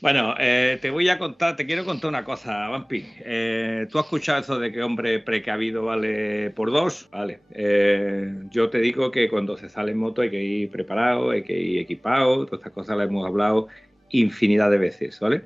Bueno, eh, te voy a contar, te quiero contar una cosa, Vampi. Eh, Tú has escuchado eso de que hombre precavido vale por dos, vale. Eh, yo te digo que cuando se sale en moto hay que ir preparado, hay que ir equipado, todas estas cosas las hemos hablado infinidad de veces, ¿vale?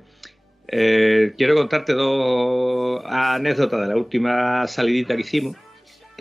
Eh, quiero contarte dos anécdotas de la última salidita que hicimos,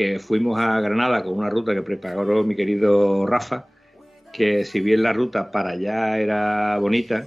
que fuimos a Granada con una ruta que preparó mi querido Rafa, que si bien la ruta para allá era bonita,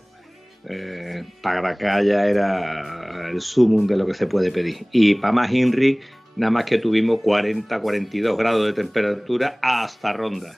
eh, para acá ya era el sumum de lo que se puede pedir. Y para más Inri, nada más que tuvimos 40, 42 grados de temperatura hasta Ronda.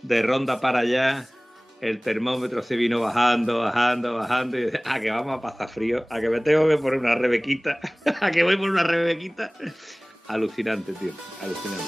De Ronda para allá, el termómetro se vino bajando, bajando, bajando, y a que vamos a pasar frío, a que me tengo que poner una rebequita, a que voy por una rebequita. Alucinante, tío, alucinante.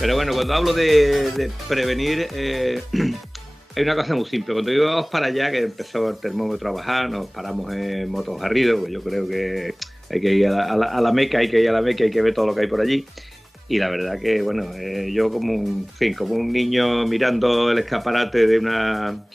Pero bueno, cuando hablo de, de prevenir, eh, hay una cosa muy simple. Cuando íbamos para allá, que empezó el termómetro a bajar, nos paramos en Motos Garrido, pues yo creo que hay que ir a la Meca, hay que ir a la Meca, hay que ver todo lo que hay por allí. Y la verdad que, bueno, eh, yo como un, en fin, como un niño mirando el escaparate de una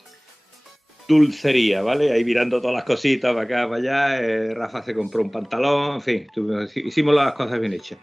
dulcería, ¿vale? Ahí mirando todas las cositas para acá, para allá. eh, Rafa se compró un pantalón, en fin, tuvimos- hicimos las cosas bien hechas.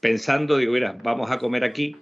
Pensando, digo, mira, vamos a comer aquí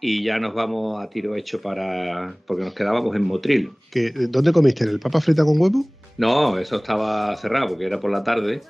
y ya nos vamos a tiro hecho para. porque nos quedábamos en Motril. ¿Que, ¿Dónde comiste? ¿En el papa frita con huevo? No, eso estaba cerrado porque era por la tarde.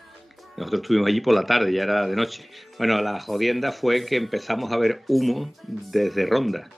Nosotros estuvimos allí por la tarde, ya era de noche. Bueno, la jodienda fue que empezamos a ver humo desde Ronda.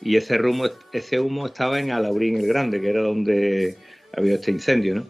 Y ese humo, ese humo estaba en Alaurín el Grande, que era donde había este incendio, ¿no?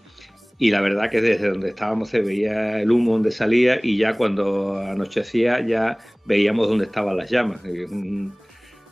Y la verdad que desde donde estábamos se veía el humo donde salía y ya cuando anochecía ya veíamos dónde estaban las llamas.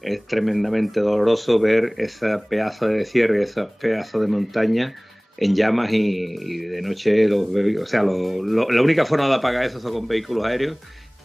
Es, tremendamente doloroso ver ese pedazo de cierre, ese pedazo de montaña en llamas y, de noche los o sea, la única forma de apagar eso son con vehículos aéreos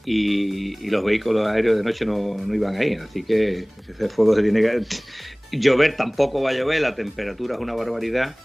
y, los vehículos aéreos de noche no, no iban ahí, así que ese fuego se tiene que... Llover tampoco va a llover, la temperatura es una barbaridad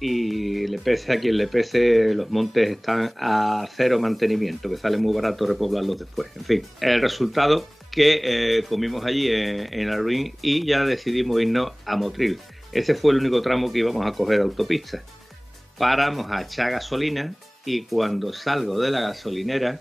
y le pese a quien le pese, los montes están a cero mantenimiento, que sale muy barato repoblarlos después. En fin, el resultado que eh, comimos allí en, en Alruín y ya decidimos irnos a Motril. Ese fue el único tramo que íbamos a coger autopista. Paramos a echar gasolina y cuando salgo de la gasolinera,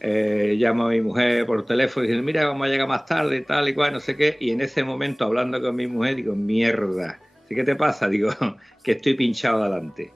eh, llamo a mi mujer por teléfono y dice, mira, vamos a llegar más tarde tal y cual, no sé qué. Y en ese momento, hablando con mi mujer, digo, mierda. ¿Sí qué te pasa? Digo, que estoy pinchado adelante.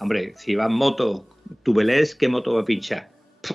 Hombre, si va en moto, tú velés, ¿qué moto va a pinchar?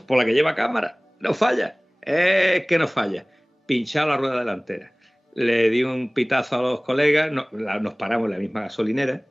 Por la que lleva cámara, no falla. Es que no falla. Pinchado la rueda delantera. Le di un pitazo a los colegas, nos paramos en la misma gasolinera.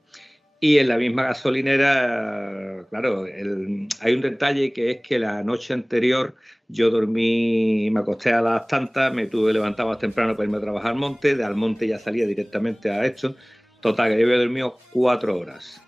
Y en la misma gasolinera, claro, hay un detalle que es que la noche anterior yo dormí, me acosté a las tantas, me tuve levantado más temprano para irme a trabajar al monte, de al monte ya salía directamente a esto. Total, que yo había dormido cuatro horas.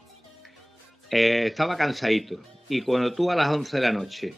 Eh, estaba cansadito. Y cuando tú a las 11 de la noche,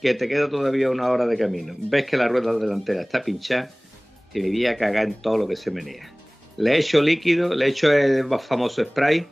que te queda todavía una hora de camino, ves que la rueda delantera está pinchada, te me voy a cagar en todo lo que se menea. Le echo líquido, le echo el famoso spray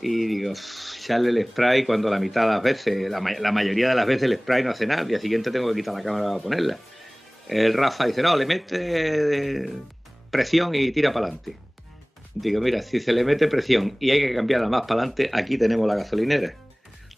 y digo, echarle el spray cuando la mitad de las veces, la, ma- la mayoría de las veces el spray no hace nada, al día siguiente tengo que quitar la cámara para ponerla. El Rafa dice, no, le mete eh, presión y tira para adelante. Digo, mira, si se le mete presión y hay que cambiarla más para adelante, aquí tenemos la gasolinera.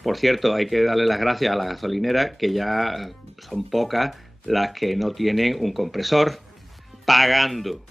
Por cierto, hay que darle las gracias a la gasolinera, que ya son pocas las que no tienen un compresor, pagando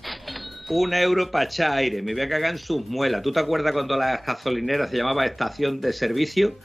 un euro para echar aire. Me voy a cagar en sus muelas. ¿Tú te acuerdas cuando la gasolinera se llamaba estación de servicio?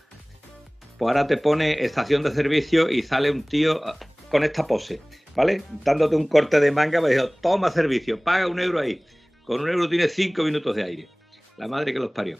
Pues ahora te pone estación de servicio y sale un tío con esta pose, ¿vale? Dándote un corte de manga, me dijo, toma servicio, paga un euro ahí. Con un euro tienes cinco minutos de aire. La madre que los parió.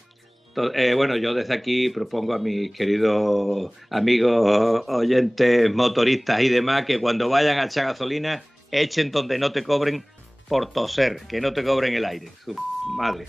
Eh, bueno, yo desde aquí propongo a mis queridos amigos oyentes, motoristas y demás, que cuando vayan a echar gasolina, echen donde no te cobren por toser, que no te cobren el aire. Su madre.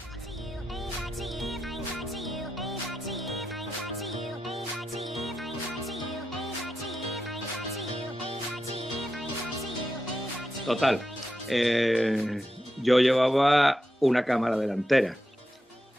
Total, eh, yo llevaba una cámara delantera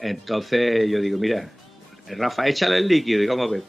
entonces yo digo, mira, Rafa, échale el líquido. Y como que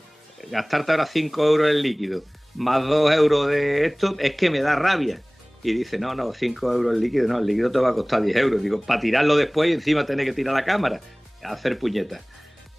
gastarte ahora 5 euros el líquido, más 2 euros de esto, es que me da rabia. Y dice, no, no, 5 euros el líquido, no, el líquido te va a costar 10 euros. Digo, para tirarlo después y encima tener que tirar la cámara, hacer puñetas.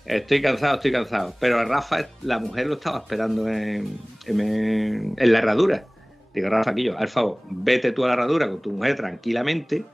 Estoy cansado, estoy cansado. Pero a Rafa, la mujer lo estaba esperando en, en, la herradura. Digo, Rafa, aquí yo, al favor, vete tú a la herradura con tu mujer tranquilamente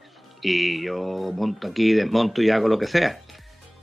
y yo monto aquí, desmonto y hago lo que sea.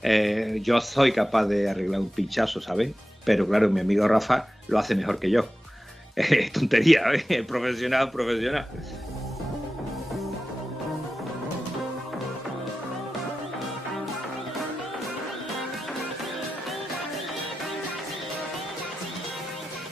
Eh, yo soy capaz de arreglar un pinchazo, ¿sabes? Pero claro, mi amigo Rafa lo hace mejor que yo. Es tontería, ¿eh? Profesional, profesional.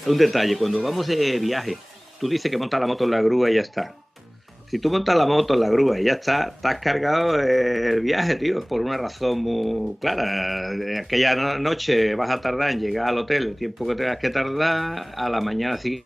Un detalle, cuando vamos de viaje, tú dices que montas la moto en la grúa y ya está si tú montas la moto en la grúa y ya está, estás cargado el viaje, tío, por una razón muy clara. Aquella noche vas a tardar en llegar al hotel el tiempo que tengas que tardar, a la mañana siguiente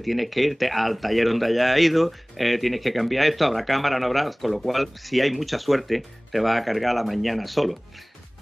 tienes que irte al taller donde hayas ido, eh, tienes que cambiar esto, habrá cámara, no habrá, con lo cual, si hay mucha suerte, te vas a cargar a la mañana solo.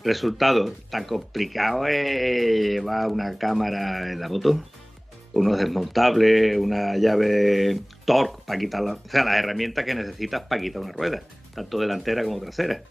Resultado, tan complicado es llevar una cámara en la moto unos desmontables, una llave torque para quitar o sea, las herramientas que necesitas para quitar una rueda, tanto delantera como trasera.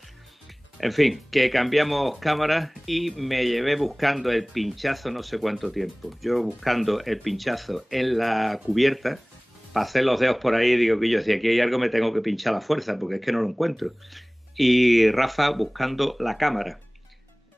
En fin, que cambiamos cámaras y me llevé buscando el pinchazo no sé cuánto tiempo. Yo buscando el pinchazo en la cubierta, pasé los dedos por ahí y digo yo, si aquí hay algo me tengo que pinchar la fuerza porque es que no lo encuentro. Y Rafa buscando la cámara.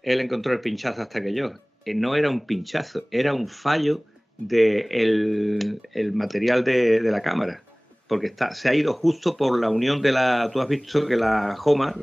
Él encontró el pinchazo hasta que yo. Eh, no era un pinchazo, era un fallo del de el material de, la cámara, porque está, se ha ido justo por la unión de la... Tú has visto que la Homa,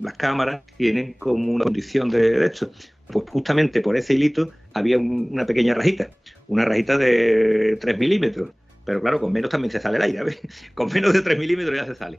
las cámaras, tienen como una condición de, esto. Pues justamente por ese hilito había una pequeña rajita, una rajita de 3 milímetros. Pero claro, con menos también se sale el aire, Con menos de 3 milímetros ya se sale.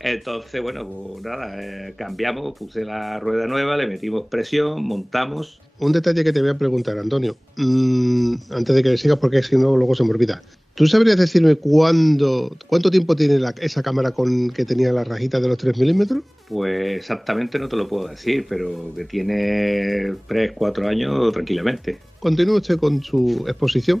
Entonces, bueno, pues nada, eh, cambiamos, puse la rueda nueva, le metimos presión, montamos. Un detalle que te voy a preguntar, Antonio, mm, antes de que sigas, porque si no, luego se me olvida. ¿Tú sabrías decirme cuándo, cuánto tiempo tiene esa cámara con que tenía la rajita de los 3 milímetros? Pues exactamente no te lo puedo decir, pero que tiene 3, 4 años tranquilamente. Continúe usted con su exposición,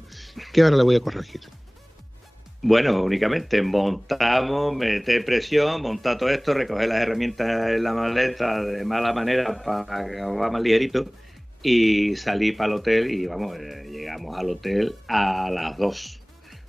que ahora le voy a corregir. Bueno, únicamente montamos, meter presión, montar todo esto, recoger las herramientas en la maleta de mala manera para que va más ligerito y salí para el hotel y vamos, eh, llegamos al hotel a las 2.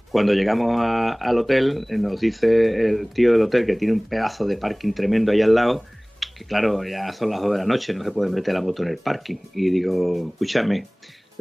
Cuando llegamos al hotel eh, nos dice el tío del hotel que tiene un pedazo de parking tremendo ahí al lado, que claro, ya son las 2 de la noche, no se puede meter la moto en el parking. Y digo, escúchame,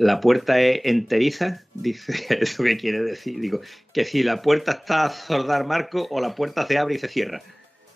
la puerta es enteriza, dice, ¿eso qué quiere decir? Digo, que si la puerta está a sordar marco o la puerta se abre y se cierra.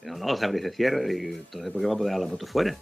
No, no, se abre y se cierra. entonces, ¿por qué va a poder la moto fuera?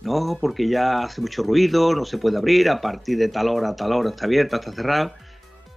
No, porque ya hace mucho ruido, no se puede abrir, a partir de tal hora a tal hora está abierta, está cerrada.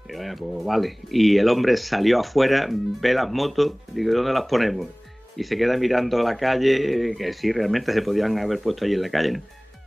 Y pues vale. Y el hombre salió afuera, ve las motos, digo, ¿dónde las ponemos? Y se queda mirando la calle, que sí, realmente se podían haber puesto allí en la calle, ¿no?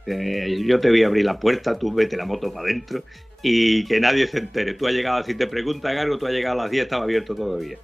Eh, yo te voy a abrir la puerta, tú vete la moto para adentro y que nadie se entere. Tú has llegado, si te preguntan algo, tú has llegado a las 10, estaba abierto todavía.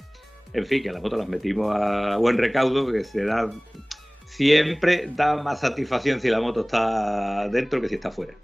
En fin, que las motos las metimos a buen recaudo, que se da. Siempre da más satisfacción si la moto está dentro que si está fuera.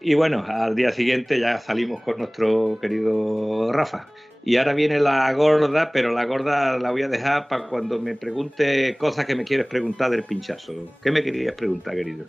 Y bueno, al día siguiente ya salimos con nuestro querido Rafa. Y ahora viene la gorda, pero la gorda la voy a dejar para cuando me pregunte cosas que me quieres preguntar del pinchazo. ¿Qué me querías preguntar, querido?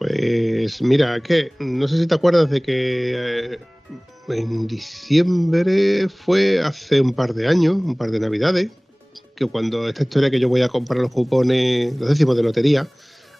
Pues mira, que no sé si te acuerdas de que eh, en diciembre fue hace un par de años, un par de navidades, que cuando esta historia que yo voy a comprar los cupones, los décimos de lotería,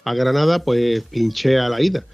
a Granada, pues pinché a la ida.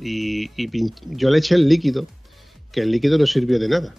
Y, yo le eché el líquido, que el líquido no sirvió de nada.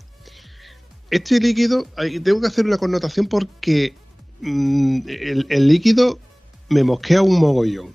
Este líquido, tengo que hacer una connotación porque mm, el, el líquido me mosquea un mogollón.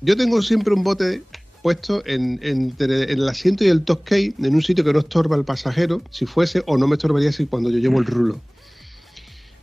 Yo tengo siempre un bote puesto en, entre el asiento y el top case en un sitio que no estorba al pasajero, si fuese, o no me estorbaría si cuando yo llevo el rulo.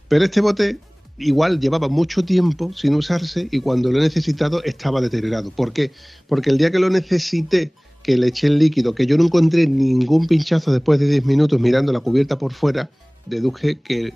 Pero este bote igual llevaba mucho tiempo sin usarse y cuando lo he necesitado estaba deteriorado. ¿Por qué? Porque el día que lo necesité, que le eché el líquido, que yo no encontré ningún pinchazo después de 10 minutos mirando la cubierta por fuera, deduje que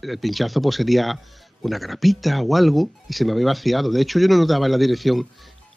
el pinchazo pues sería una grapita o algo y se me había vaciado. De hecho, yo no notaba en la dirección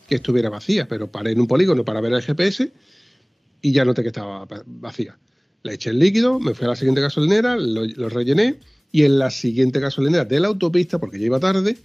que estuviera vacía, pero paré en un polígono para ver el GPS y ya noté que estaba va- vacía. Le eché el líquido, me fui a la siguiente gasolinera, lo, rellené y en la siguiente gasolinera de la autopista, porque ya iba tarde,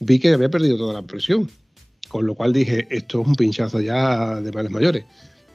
vi que había perdido toda la presión. Con lo cual dije, esto es un pinchazo ya de males mayores.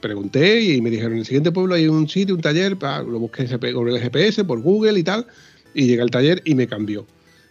Pregunté y me dijeron, en el siguiente pueblo hay un sitio, un taller, lo busqué con el GPS, por Google y tal, y llegué al taller y me cambió.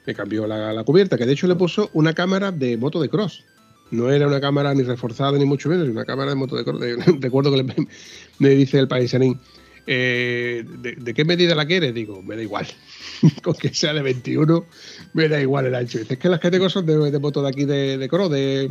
Me cambió la, la cubierta, que de hecho le puso una cámara de moto de cross. No era una cámara ni reforzada ni mucho menos, una cámara de moto de. De- recuerdo que me dice el paisanín, eh, ¿de, qué medida la quieres? Digo, me da igual. Con que sea de 21, me da igual el ancho. Dice, es que las que tengo son de, moto de aquí de, cross, de...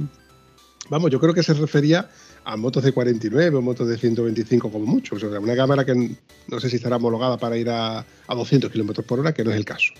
Vamos, yo creo que se refería a motos de 49 o motos de 125 como mucho. O sea, una cámara que no sé si estará homologada para ir a, a 200 kilómetros por hora, que no es el caso.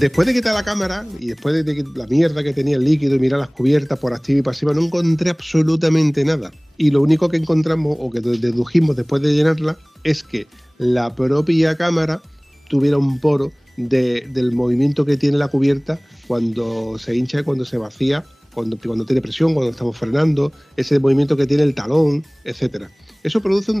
Después de quitar la cámara y después de la mierda que tenía el líquido y mirar las cubiertas por activa y pasiva, no encontré absolutamente nada. Y lo único que encontramos o que dedujimos después de llenarla es que la propia cámara tuviera un poro de- del movimiento que tiene la cubierta cuando se hincha y cuando se vacía, cuando, cuando tiene presión, cuando estamos frenando, ese movimiento que tiene el talón, etcétera. Eso produce un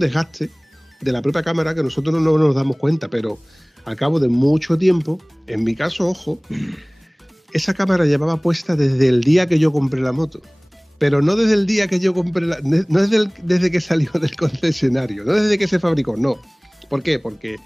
desgaste de la propia cámara que nosotros no nos damos cuenta, pero al cabo de mucho tiempo, en mi caso, ojo, esa cámara llevaba puesta desde el día que yo compré la moto. Pero no desde el día que yo compré la. No desde, desde que salió del concesionario, no desde que se fabricó, no. ¿Por qué? Porque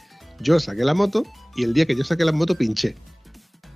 yo saqué la moto y el día que yo saqué la moto pinché.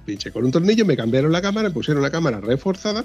Pinché con un tornillo, me cambiaron la cámara, pusieron una cámara reforzada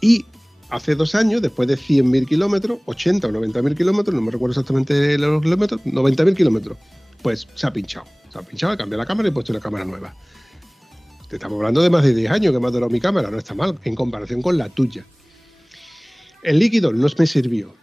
y hace dos años, después de 100.000 kilómetros, 80 o 90.000 kilómetros, no me recuerdo exactamente los kilómetros, 90.000 kilómetros, pues se ha pinchado. Ha pinchado, he cambiado la cámara y he puesto una cámara nueva. Te estamos hablando de más de 10 años que me ha durado mi cámara, no está mal, en comparación con la tuya. El líquido no me sirvió,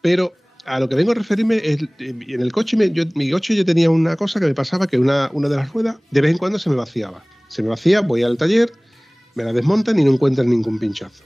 pero a lo que vengo a referirme es, en el coche, mi coche yo tenía una cosa que me pasaba, que una, una de las ruedas de vez en cuando se me vaciaba. Se me vacía, voy al taller, me la desmontan y no encuentran ningún pinchazo.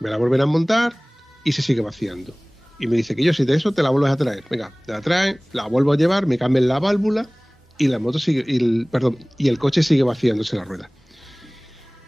Me la vuelven a montar y se sigue vaciando. Y me dice que yo si de eso te la vuelves a traer. Venga, te la traen, la vuelvo a llevar, me cambian la válvula y la moto sigue, y el, coche sigue vaciándose la rueda.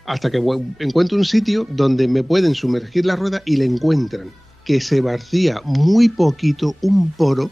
Hasta que encuentro un sitio donde me pueden sumergir la rueda y le encuentran que se vacía muy poquito un poro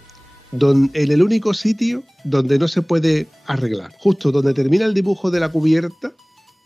en el único sitio donde no se puede arreglar. Justo donde termina el dibujo de la cubierta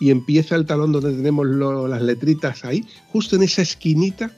y empieza el talón donde tenemos las letritas ahí, justo en esa esquinita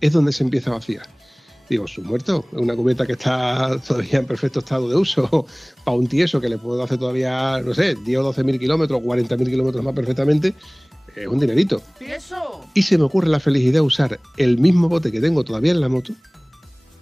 es donde se empieza a vaciar. Digo, su muerto, es una cubierta que está todavía en perfecto estado de uso, para un tieso que le puedo hacer todavía, no sé, 10 o 12 mil kilómetros, 40 mil kilómetros más perfectamente, es un dinerito. Y se me ocurre la felicidad de usar el mismo bote que tengo todavía en la moto,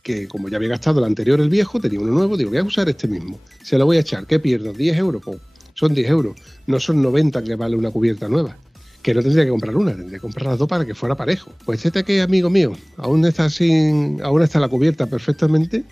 que como ya había gastado el anterior, el viejo, tenía uno nuevo, digo, voy a usar este mismo. Se lo voy a echar, ¿qué pierdo? ¿10 euros? Pues son 10 euros, no son 90 que vale una cubierta nueva. Que no tendría que comprar una, tendría que comprar las dos para que fuera parejo. Pues este que amigo mío, aún está sin, aún está la cubierta perfectamente,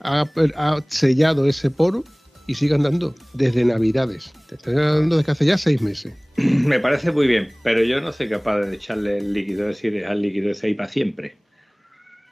ha, sellado ese poro y sigue andando desde Navidades. Te estoy hablando de que hace ya seis meses. Me parece muy bien, pero yo no soy capaz de echarle el líquido, es decir, dejar el líquido ese ahí para siempre.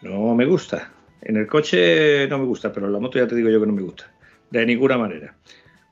No me gusta. En el coche no me gusta, pero en la moto ya te digo yo que no me gusta. De ninguna manera.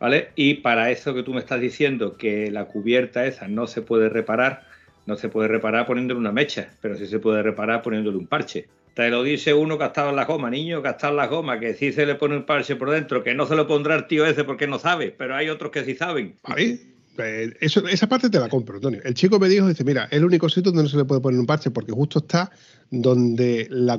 ¿Vale? Y para eso que tú me estás diciendo, que la cubierta esa no se puede reparar, no se puede reparar poniéndole una mecha, pero sí se puede reparar poniéndole un parche. Te lo dice uno que ha estado en la goma, niño, que ha estado en la goma, que sí se le pone un parche por dentro, que no se lo pondrá el tío ese porque no sabe, pero hay otros que sí saben. Vale. Pues esa parte te la compro, Antonio. El chico me dijo, dice, mira, es el único sitio donde no se le puede poner un parche porque justo está donde la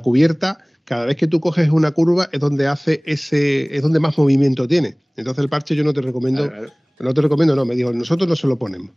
cubierta, cada vez que tú coges una curva, es donde hace ese, es donde más movimiento tiene. Entonces el parche yo no te recomiendo, no te recomiendo, no, me dijo, nosotros no se lo ponemos.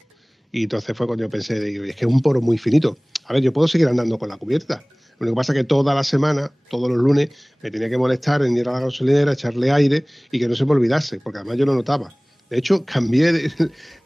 Y entonces fue cuando yo pensé, digo, es que es un poro muy finito. A ver, yo puedo seguir andando con la cubierta. Lo que pasa es que toda la semana, todos los lunes, me tenía que molestar en ir a la gasolinera, echarle aire y que no se me olvidase, porque además yo lo notaba. De hecho, cambié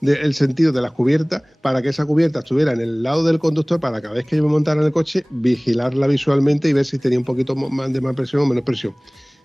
el sentido de las cubiertas para que esa cubierta estuviera en el lado del conductor para cada vez que yo me montara en el coche, vigilarla visualmente y ver si tenía un poquito más de más presión o menos presión.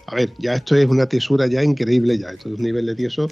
A ver, ya esto es una tiesura ya increíble, ya. Esto es un nivel de tieso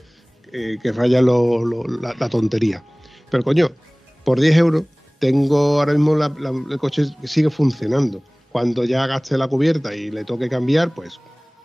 eh, que raya lo- la, tontería. Pero coño, por 10 euros tengo ahora mismo el coche que sigue funcionando. Cuando ya gaste la cubierta y le toque cambiar, pues,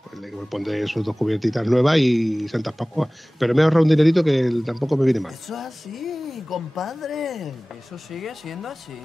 pues le pondré sus dos cubiertitas nuevas y Santas Pascuas. Pero me he ahorrado un dinerito que tampoco me viene mal. Eso es así, compadre. Eso sigue siendo así.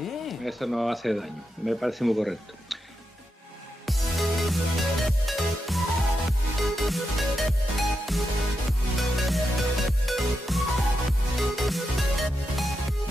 Eso no hace daño, me parece muy correcto.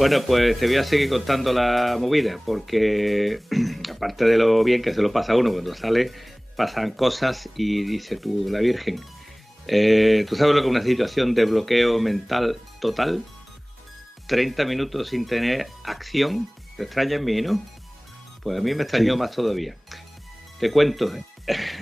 Bueno, pues te voy a seguir contando la movida, porque aparte de lo bien que se lo pasa a uno cuando sale, pasan cosas y dice tú, la Virgen. Eh, ¿Tú sabes lo que es una situación de bloqueo mental total? 30 minutos sin tener acción. ¿Te extraña en mí, no? Pues a mí me extrañó Sí. más todavía. Te cuento,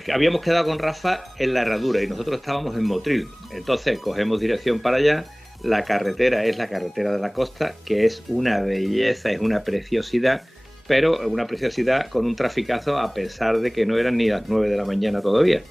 que habíamos quedado con Rafa en la herradura y nosotros estábamos en Motril. Entonces cogemos dirección para allá. La carretera es la carretera de la costa, que es una belleza, es una preciosidad, pero una preciosidad con un traficazo a pesar de que no eran ni las 9 de la mañana todavía.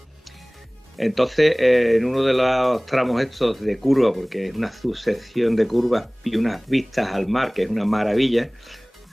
Entonces, eh, en uno de los tramos estos de curva, porque es una sucesión de curvas y unas vistas al mar, que es una maravilla,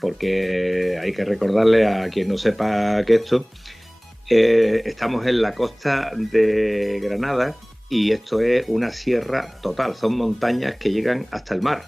porque hay que recordarle a quien no sepa que esto, eh, estamos en la costa de Granada y esto es una sierra total, son montañas que llegan hasta el mar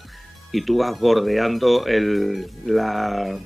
y tú vas bordeando el, la,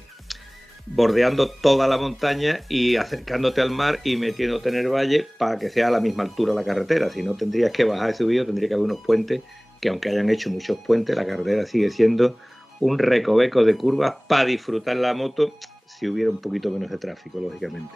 bordeando toda la montaña y acercándote al mar y metiéndote en el valle para que sea a la misma altura la carretera. Si no, tendrías que bajar y subir, tendría que haber unos puentes, que aunque hayan hecho muchos puentes, la carretera sigue siendo un recoveco de curvas para disfrutar la moto si hubiera un poquito menos de tráfico, lógicamente.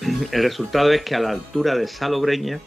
El resultado es que a la altura de Salobreña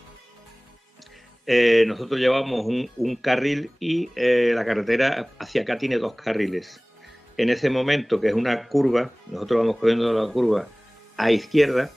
eh, nosotros llevamos un, carril y eh, la carretera hacia acá tiene dos carriles. En ese momento, que es una curva, nosotros vamos cogiendo la curva a izquierda,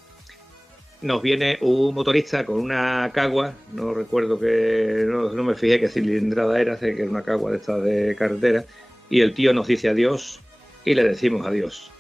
nos viene un motorista con una cagua, no recuerdo que, no, no me fijé qué cilindrada era, sé que era una cagua de esta de carretera, y el tío nos dice adiós y le decimos adiós.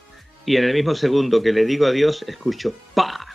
Y en el mismo segundo que le digo adiós, escucho ¡pa!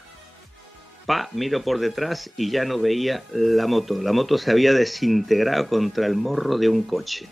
Pa, miro por detrás y ya no veía la moto. La moto se había desintegrado contra el morro de un coche.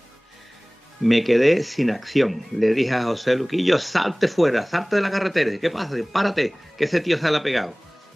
Me quedé sin acción. Le dije a José Luquillo, salte fuera, salte de la carretera. ¿Qué pasa? Párate, que ese tío se la ha pegado.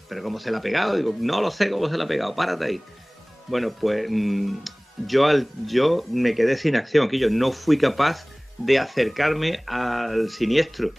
¿Pero cómo se la ha pegado? Digo, no lo sé cómo se la ha pegado, párate ahí. Bueno, pues mm, yo, al, yo me quedé sin acción, que yo no fui capaz de acercarme al siniestro.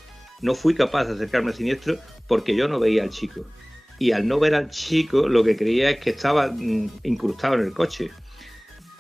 No fui capaz de acercarme al siniestro porque yo no veía al chico. Y al no ver al chico, lo que creía es que estaba mm, incrustado en el coche.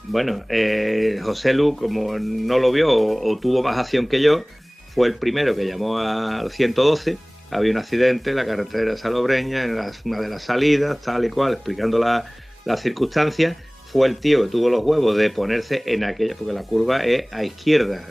Bueno, eh, José Lu, como no lo vio o, tuvo más acción que yo, fue el primero que llamó al 112. Había un accidente en la carretera Salobreña, en las- una de las salidas, tal y cual, explicando la- las circunstancias. Fue el tío que tuvo los huevos de ponerse en aquella, porque la curva es a izquierda.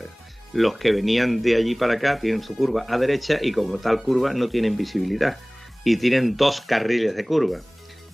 Los que venían de allí para acá tienen su curva a derecha y como tal curva no tienen visibilidad. Y tienen dos carriles de curva.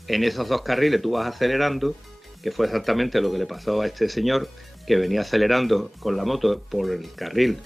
En esos dos carriles tú vas acelerando, que fue exactamente lo que le pasó a este señor, que venía acelerando con la moto por el carril,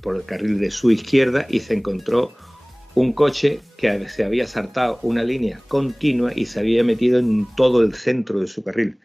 por el carril de su izquierda y se encontró un coche que se había saltado una línea continua y se había metido en todo el centro de su carril.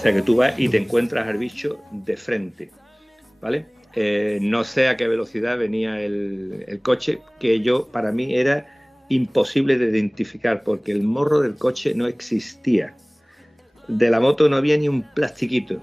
O sea que tú vas y te encuentras al bicho de frente, ¿vale? Eh, no sé a qué velocidad venía el, coche, que yo, para mí, era imposible de identificar, porque el morro del coche no existía. De la moto no había ni un plastiquito.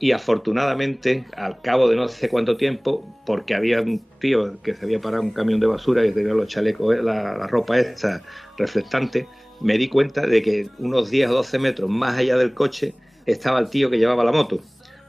Y afortunadamente, al cabo de no sé cuánto tiempo, porque había un tío que se había parado un camión de basura y tenía los chalecos, la, la ropa esta reflectante, me di cuenta de que unos 10 o 12 metros más allá del coche estaba el tío que llevaba la moto.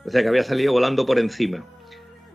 O sea que había salido volando por encima.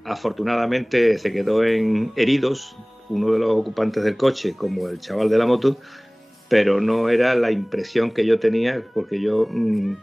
Afortunadamente se quedó en heridos uno de los ocupantes del coche como el chaval de la moto, pero no era la impresión que yo tenía porque yo, mm,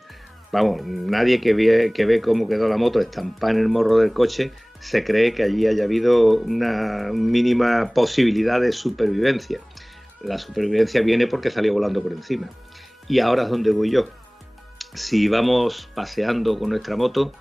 vamos, nadie que ve, que ve cómo quedó la moto estampada en el morro del coche se cree que allí haya habido una mínima posibilidad de supervivencia. La supervivencia viene porque salió volando por encima. Y ahora es donde voy yo. Si vamos paseando con nuestra moto,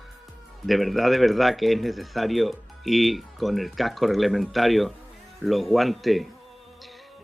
de verdad, de verdad que es necesario ir con el casco reglamentario, los guantes,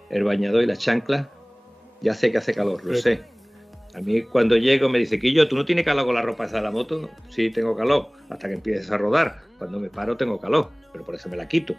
el bañador y las chanclas. Ya sé que hace calor, lo sé. A mí cuando llego me dice, Quillo, ¿tú no tienes calor con la ropa esa de la moto? Sí, tengo calor, hasta que empieces a rodar. Cuando me paro tengo calor, pero por eso me la quito.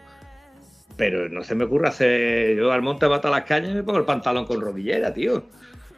Pero no se me ocurre hacer. Yo al monte bata las cañas y me pongo el pantalón con rodillera, tío.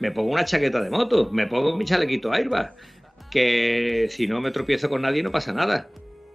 Me pongo una chaqueta de moto, me pongo mi chalequito airbag. Que si no me tropiezo con nadie no pasa nada.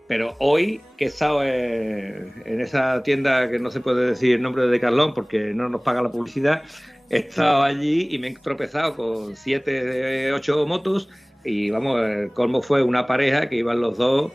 Pero hoy que he estado en, esa tienda que no se puede decir el nombre de Carlón porque no nos paga la publicidad, he estado allí y me he tropezado con siete, ocho motos y vamos, el colmo fue una pareja que iban los dos,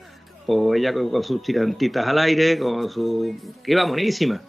pues ella con, con sus tirantitas al aire, con su... que iba monísima.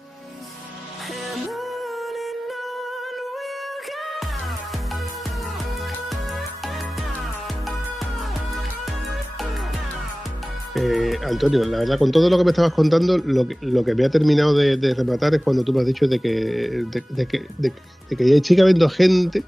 Eh, Antonio, la verdad, con todo lo que me estabas contando, lo que, me ha terminado de, rematar es cuando tú me has dicho de que, de, de que, de, que sigue habiendo gente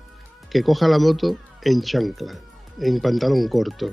que coja la moto en chancla, en pantalón corto,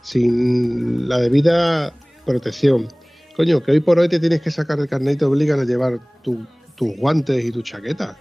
sin la debida protección. Coño, que hoy por hoy te tienes que sacar el carnet y te obligan a llevar tu- tus guantes y tu chaqueta.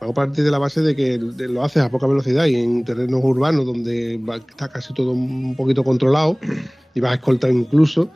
Hago partir de la base de que lo haces a poca velocidad y en terrenos urbanos donde está casi todo un poquito controlado y vas a escoltar incluso,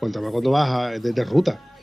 cuanto más cuando vas de, de ruta.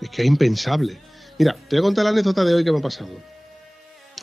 Es que es impensable. Mira, te voy a contar la anécdota de hoy que me ha pasado.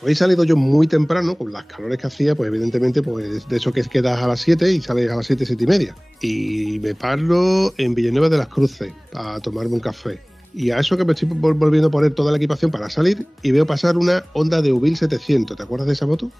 Hoy he salido yo muy temprano, con las calores que hacía, pues evidentemente, pues de eso que quedas a las 7 y sales a las 7, 7 y media. Y me paro en Villanueva de las Cruces a tomarme un café. Y a eso que me estoy vol- volviendo a poner toda la equipación para salir y veo pasar una Honda de Ubil 700. ¿Te acuerdas de esa moto?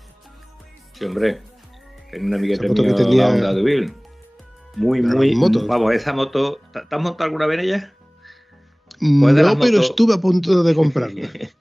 Sí, hombre. En un amiguete Esa moto mío, que tenía- Honda. Muy, Pero muy. las motos. Vamos, esa moto. ¿Te has montado alguna vez en ella? Pues de no, pero estuve a punto de comprarla.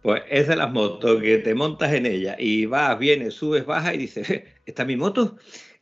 Pues es de las motos que te montas en ella y vas, vienes, subes, bajas y dices, ¿esta es mi moto?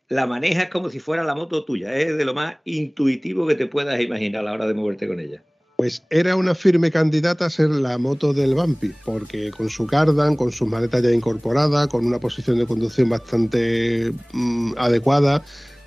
La manejas como si fuera la moto tuya. Es de lo más intuitivo que te puedas imaginar a la hora de moverte con ella. Pues era una firme candidata a ser la moto del Bumpy, porque con su cardan, con sus maletas ya incorporadas, con una posición de conducción bastante mm, adecuada,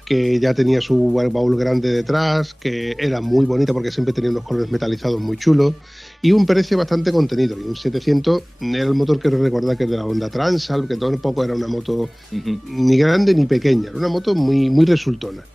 que ya tenía su baúl grande detrás, que era muy bonita porque siempre tenía unos colores metalizados muy chulos, y un precio bastante contenido. Y un 700 era el motor que recuerda que es de la Honda Transalp, que tampoco era una moto ni grande ni pequeña, era una moto muy, muy resultona.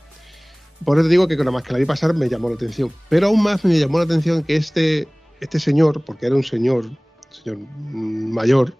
Por eso digo que nada más que la vi pasar me llamó la atención. Pero aún más me llamó la atención que este, este señor, porque era un señor, señor mayor,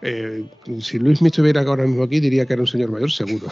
eh, si Luis me estuviera ahora mismo aquí diría que era un señor mayor, seguro.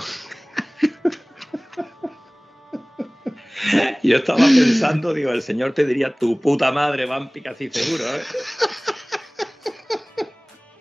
Yo estaba pensando, digo, el señor te diría tu puta madre, Vampi, casi seguro. ¿eh?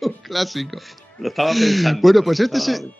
un clásico. Lo estaba pensando. Bueno, pues este se-.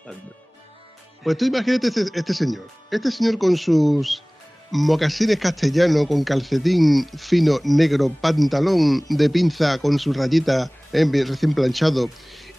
Pues tú imagínate este, este señor. Este señor con sus mocasines castellanos, con calcetín fino negro, pantalón de pinza con su rayita eh, recién planchado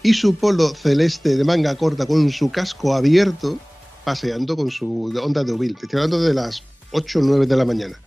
y su polo celeste de manga corta con su casco abierto, paseando con su Honda de. Te estoy hablando de las 8 o 9 de la mañana.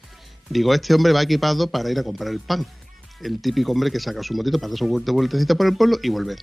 Digo, este hombre va equipado para ir a comprar el pan. El típico hombre que saca su motito para dar su vueltecita por el pueblo y volver.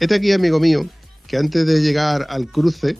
Este aquí, amigo mío, que antes de llegar al cruce,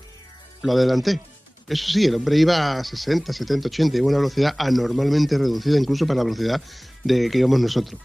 lo adelanté. Eso sí, el hombre iba a 60, 70, 80, iba a una velocidad anormalmente reducida, incluso para la velocidad de que íbamos nosotros.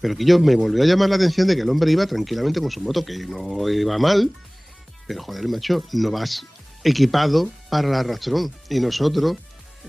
Pero que yo me volvió a llamar la atención de que el hombre iba tranquilamente con su moto, que no iba mal, pero joder, macho, no vas equipado para el arrastrón. Y nosotros,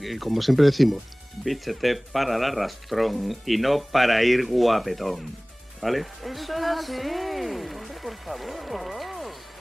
eh, como siempre decimos, Vístete para el arrastrón y no para ir guapetón. ¿Vale? Eso es así. Hombre, por favor.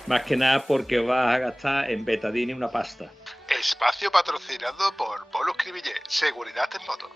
Más que nada porque vas a gastar en betadine una pasta. Espacio patrocinado por Polo Cribillé, seguridad en moto.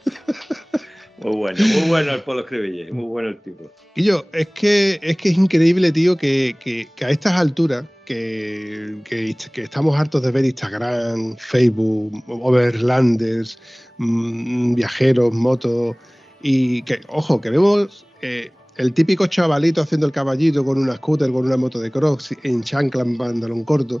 Muy bueno, muy bueno el Polo Cribillé, muy bueno el tipo. Y yo, es que es que es increíble, tío, que, que- que a estas alturas, que, que- que estamos hartos de ver Instagram, Facebook, Overlanders, mm, viajeros, motos, y que, ojo, que vemos eh, el típico chavalito haciendo el caballito con una scooter, con una moto de cross, en chancla, en pantalón corto,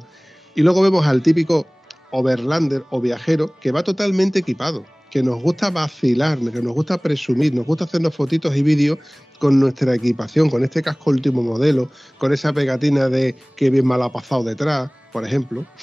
y luego vemos al típico overlander o viajero que va totalmente equipado, que nos gusta vacilar, que nos gusta presumir, nos gusta hacernos fotitos y vídeos con nuestra equipación, con este casco último modelo, con esa pegatina de que bien mal ha pasado detrás, por ejemplo.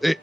Eh,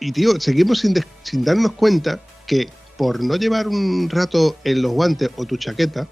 y tío, seguimos sin, sin darnos cuenta que por no llevar un rato en los guantes o tu chaqueta,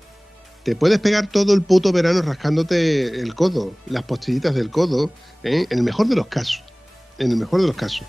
te puedes pegar todo el puto verano rascándote el codo, las postillitas del codo, ¿eh? en el mejor de los casos. En el mejor de los casos.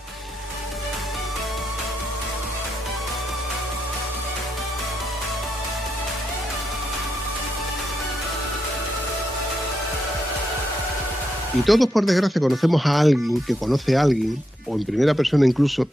Y todos, por desgracia, conocemos a alguien que conoce a alguien, o en primera persona incluso,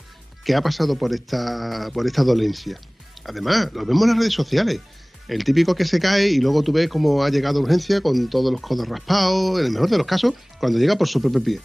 que ha pasado por esta, por esta dolencia. Además, lo vemos en las redes sociales. El típico que se cae y luego tú ves cómo ha llegado a urgencia con todos los codos raspados, en el mejor de los casos, cuando llega por su propio pie.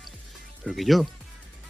Pero que yo,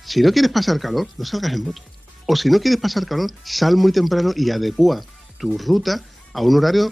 si no quieres pasar calor, no salgas en moto. O si no quieres pasar calor, sal muy temprano y adecua tu ruta a un horario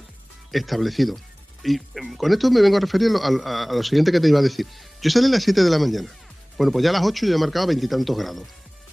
establecido. Y em, con esto me vengo a referir a, a- lo siguiente que te iba a decir. Yo salí a las 7 de la mañana. Bueno, pues ya a las 8 yo he marcado veintitantos grados.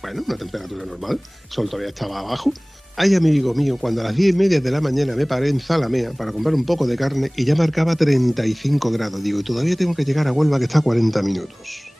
Bueno, una temperatura normal. El sol todavía estaba abajo. Ay, amigo mío, cuando a las 10 y media de la mañana me paré en Zalamea para comprar un poco de carne y ya marcaba 35 grados. Digo, y todavía tengo que llegar a Huelva que está a 40 minutos.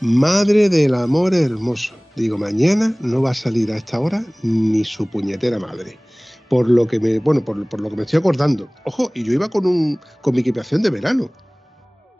Madre del amor hermoso. Digo, mañana no va a salir a esta hora ni su puñetera madre. Por lo que me, bueno, por, por lo que me estoy acordando. Ojo, y yo iba con un, con mi equipación de verano.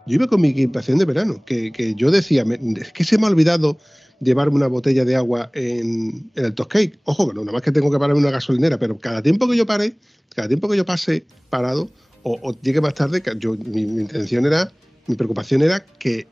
Yo iba con mi equipación de verano, que, que yo decía, me- es que se me ha olvidado llevarme una botella de agua en, en el Toscake. Ojo, que no, nada más que tengo que parar en una gasolinera, pero cada tiempo que yo pare, cada tiempo que yo pase parado o, o llegue más tarde, que yo, mi, mi intención era, mi preocupación era que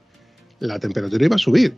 la temperatura iba a subir.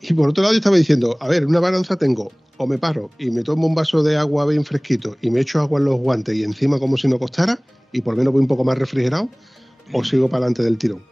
Y por otro lado yo estaba diciendo, a ver, en una balanza tengo, o me paro y me tomo un vaso de agua bien fresquito y me echo agua en los guantes y encima como si no costara, y por lo menos voy un poco más refrigerado, o sigo para adelante del tirón.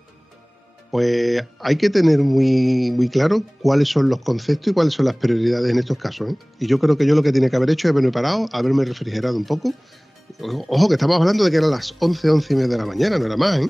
Pues hay que tener muy, claro cuáles son los conceptos y cuáles son las prioridades en estos casos. ¿eh? Y yo creo que yo lo que tiene que haber hecho es haberme parado, haberme refrigerado un poco. Ojo, que estamos hablando de que eran las 11, 11 y media de la mañana, no era más, ¿eh?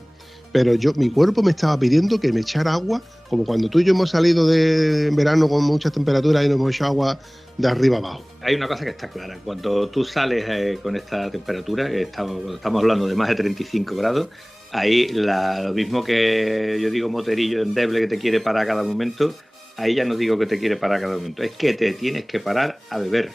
Pero yo, mi cuerpo me estaba pidiendo que me echara agua, como cuando tú y yo hemos salido de verano con muchas temperaturas y nos hemos echado agua de arriba abajo. Hay una cosa que está clara. Cuando tú sales eh, con esta temperatura, que estamos, estamos hablando de más de 35 grados, ahí lo mismo que yo digo moterillo endeble que te quiere parar a cada momento, ahí ya no digo que te quiere parar a cada momento, es que te tienes que parar a beber.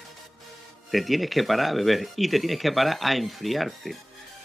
Te tienes que parar a beber y te tienes que parar a enfriarte.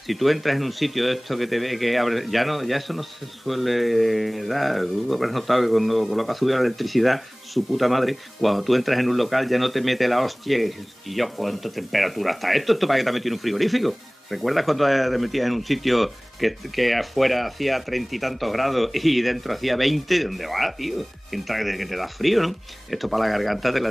Si tú entras en un sitio de esto que te ve que abre, ya no, ya eso no se suele dar. Tú habrás notado que cuando coloca subió la electricidad, su puta madre, cuando tú entras en un local ya no te mete la hostia y dices, ¿y yo cuánta temperatura está esto? ¿Esto para qué te ha metido un frigorífico? ¿Recuerdas cuando te metías en un sitio que, que afuera hacía treinta y tantos grados y dentro hacía 20? ¿Dónde va, tío? Entra- que te da frío, ¿no? Esto para la garganta te la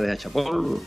deja chapol.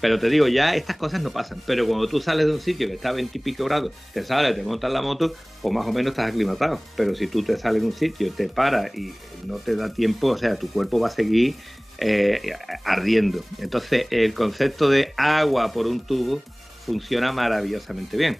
Pero te digo, ya estas cosas no pasan. Pero cuando tú sales de un sitio que está a 20 y pico grados, te sales, te montas la moto, pues más o menos estás aclimatado. Pero si tú te sales de un sitio, te paras y no te da tiempo, o sea, tu cuerpo va a seguir eh, ardiendo. Entonces, el concepto de agua por un tubo funciona maravillosamente bien.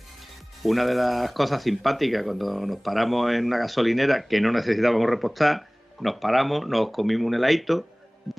Una de las cosas simpáticas cuando nos paramos en una gasolinera que no necesitábamos repostar, nos paramos, nos comimos un heladito,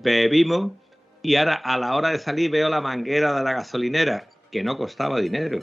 bebimos y ahora a la hora de salir veo la manguera de la gasolinera que no costaba dinero.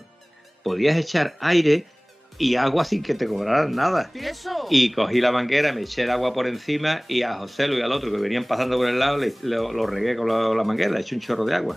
Podías echar aire y agua sin que te cobraran nada. ¿Y cogí la manguera, me eché el agua por encima y a José y al otro que venían pasando por el lado le- lo, lo regué con la, la manguera, le eché un chorro de agua.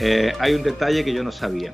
Eh, hay un detalle que yo no sabía.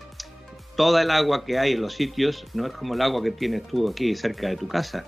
Toda el agua que hay en los sitios no es como el agua que tienes tú aquí cerca de tu casa.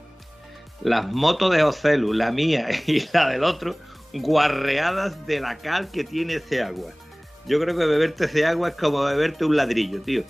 Las motos de Ocelu, la mía y la del otro, guarreadas de la cal que tiene ese agua. Yo creo que beberte ese agua es como beberte un ladrillo, tío.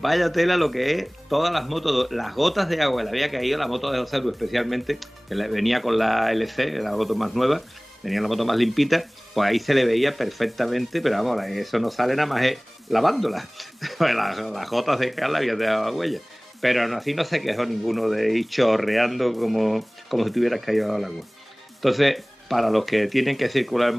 Vaya tela lo que es todas las motos, las gotas de agua que había caído, la moto de Ocelu especialmente, que venía con la LC, la moto más nueva, tenía la moto más limpita, pues ahí se le veía perfectamente, pero vamos, eso no sale nada más lavándola. las, las, gotas de cal habían dejado huella. Pero aún así no se quejó ninguno de ir chorreando como, como si tuvieras caído al agua. Entonces, para los que tienen que circular en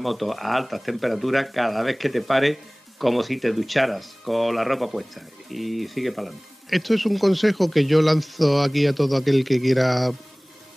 moto a altas temperaturas, cada vez que te pares, como si te ducharas con la ropa puesta y sigue para adelante. Esto es un consejo que yo lanzo aquí a todo aquel que quiera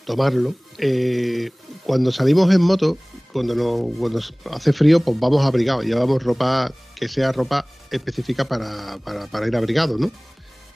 tomarlo. Eh, cuando salimos en moto, cuando, no, cuando hace frío, pues vamos abrigados, llevamos ropa que sea ropa específica para, ir abrigado, ¿no?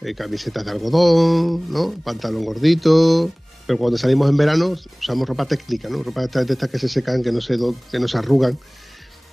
Eh, camisetas de algodón, ¿no? Pantalón gordito, pero cuando salimos en verano usamos ropa técnica, ¿no? Ropa de estas que se secan, que no se, que no se arrugan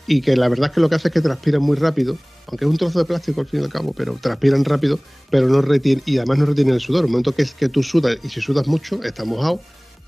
y que la verdad es que lo que hace es que transpiran muy rápido, aunque es un trozo de plástico al fin y al cabo, pero transpiran rápido, pero no retienen, y además no retienen el sudor. El momento que es que tú sudas, y si sudas mucho, estás mojado,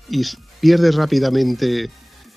y pierdes rápidamente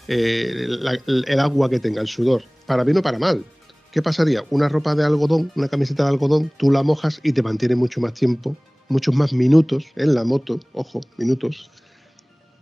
eh, el, agua que tenga, el sudor, para bien o para mal. ¿Qué pasaría? Una ropa de algodón, una camiseta de algodón, tú la mojas y te mantiene mucho más tiempo, muchos más minutos en la moto, ojo, minutos.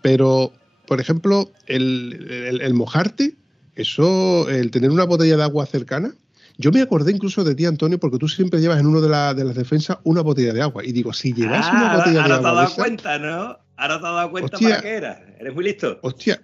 Pero, por ejemplo, el mojarte eso, el tener una botella de agua cercana, yo me acordé incluso de ti, Antonio, porque tú siempre llevas en uno de, de las defensas una botella de agua. Y digo, si llevas una ah, botella de agua. Ahora te has dado cuenta, ¿no? Ahora te has dado cuenta para qué era. Eres muy listo. Hostia,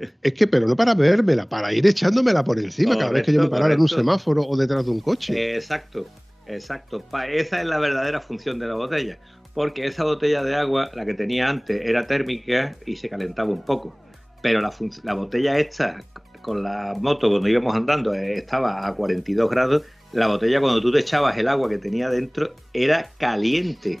es que, pero no para bebérmela, para ir echándomela por encima cada vez que yo me parara en un semáforo o detrás de un coche. Exacto, exacto. Esa es la verdadera función de la botella. Porque esa botella de agua, la que tenía antes, era térmica y se calentaba un poco. Pero la, la botella esta, con la moto cuando íbamos andando eh, estaba a 42 grados, la botella cuando tú te echabas el agua que tenía dentro era caliente.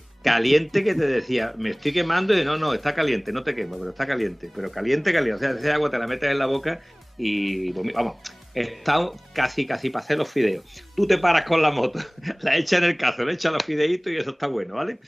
Caliente que te decía, me estoy quemando y no, no, está caliente, no te quemo, pero está caliente. Pero caliente, caliente. O sea, ese agua te la metes en la boca y vamos, está casi, casi para hacer los fideos. Tú te paras con la moto, la echas en el cazo, le echas los fideitos y eso está bueno, ¿vale?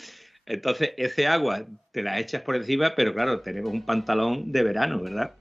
Entonces, ese agua te la echas por encima, pero claro, tenemos un pantalón de verano, ¿verdad?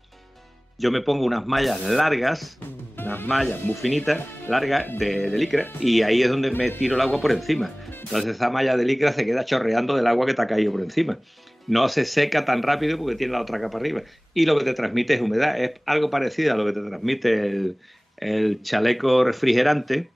Yo me pongo unas mallas largas, unas mallas muy finitas, largas de, licra, y ahí es donde me tiro el agua por encima. Entonces esa malla de licra se queda chorreando del agua que te ha caído por encima. No se seca tan rápido porque tiene la otra capa arriba. Y lo que te transmite es humedad. Es algo parecido a lo que te transmite el, chaleco refrigerante,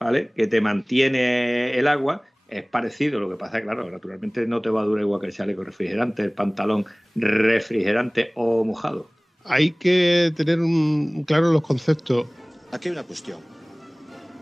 ¿vale? Que te mantiene el agua. Es parecido, lo que pasa, claro, naturalmente no te va a durar igual que el chaleco refrigerante, el pantalón refrigerante o mojado hay que tener un, claro los conceptos. Aquí hay una cuestión.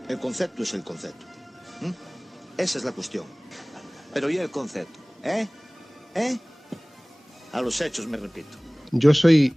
El concepto es el concepto. Esa es la cuestión. Pero ¿y el concepto? ¿Eh? ¿Eh? A los hechos me repito. Yo soy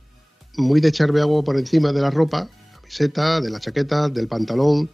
muy de echarme agua por encima de la ropa, camiseta, de la chaqueta, del pantalón.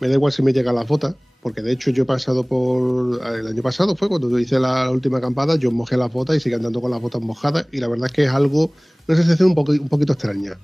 Me da igual si me llega las botas porque de hecho yo he pasado por el año pasado fue cuando hice la, última acampada yo mojé las botas y sigo andando con las botas mojadas y la verdad es que es algo una sensación un, poquito extraña.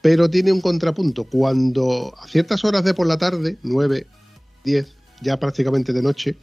Pero tiene un contrapunto. Cuando a ciertas horas de por la tarde 9, 10 ya prácticamente de noche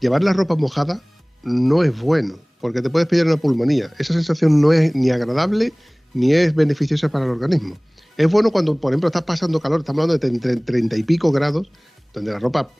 llevar la ropa mojada no es bueno porque te puedes pillar una pulmonía. Esa sensación no es ni agradable ni es beneficiosa para el organismo. Es bueno cuando, por ejemplo, estás pasando calor, estamos hablando de 30 y pico grados, donde la ropa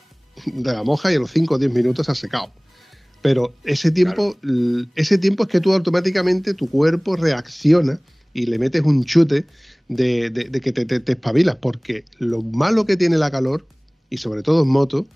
de la moja y a los 5 o 10 minutos ha secado. Pero ese tiempo, ese tiempo es que tú automáticamente, tu cuerpo reacciona y le metes un chute de, que te, te, espabilas, porque lo malo que tiene la calor, y sobre todo en moto,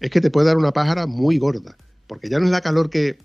es que te puede dar una pájara muy gorda, porque ya no es la calor que,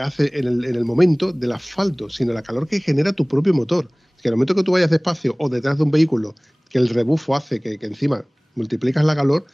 hace en el, en el, momento del asfalto, sino la calor que genera tu propio motor. Que en el momento que tú vayas despacio o detrás de un vehículo, que el rebufo hace que, que encima multiplicas la calor,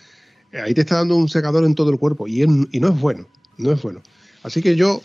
ahí te está dando un secador en todo el cuerpo y, no es bueno, no es bueno. Así que yo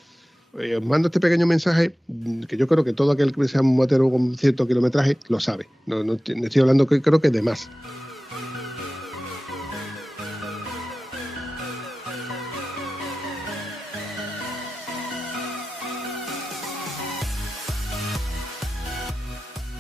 eh, os mando este pequeño mensaje mm, que yo creo que todo aquel que sea un motero con cierto kilometraje lo sabe. No, no, estoy hablando que creo que de más.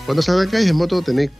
Cuando salgáis en moto tenéis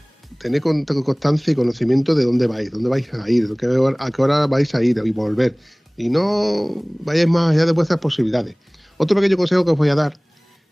tener con- constancia y conocimiento de dónde vais, dónde vais a ir, a qué hora, a qué hora vais a ir y volver. Y no vayáis más allá de vuestras posibilidades. Otro pequeño consejo que os voy a dar,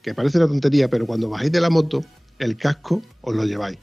que parece una tontería, pero cuando bajáis de la moto, el casco os lo lleváis.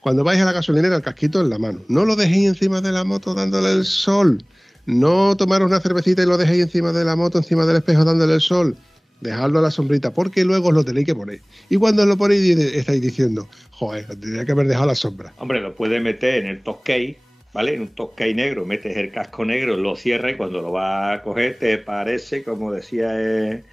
Cuando vais a la gasolinera, el casquito en la mano. No lo dejéis encima de la moto dándole el sol. No tomaros una cervecita y lo dejéis encima de la moto, encima del espejo dándole el sol. Dejadlo a la sombrita, porque luego os lo tenéis que poner. Y cuando os lo ponéis, estáis diciendo, joder, tendría que haber dejado la sombra. Hombre, lo puedes meter en el top-case, ¿vale? En un top-case negro, metes el casco negro, lo cierras y cuando lo vas a coger te parece, como decía eh,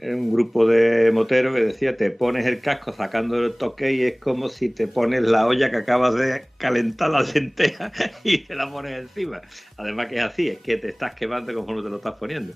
un grupo de moteros que decía, te pones el casco sacando el y es como si te pones la olla que acabas de calentar la lenteja y te la pones encima. Además que es así, es que te estás quemando conforme te lo estás poniendo.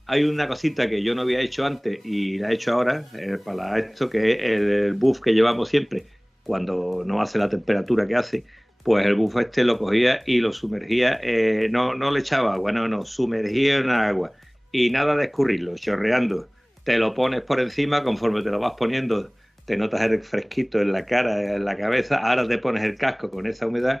Hay una cosita que yo no había hecho antes y la he hecho ahora eh, para esto, que es el, buff que llevamos siempre cuando no hace la temperatura que hace, pues el buff este lo cogía y lo sumergía, eh, no, no le echaba agua, no, no, sumergía en agua y nada de escurrirlo, chorreando. Te lo pones por encima, conforme te lo vas poniendo, te notas el fresquito en la cara, en la cabeza, ahora te pones el casco con esa humedad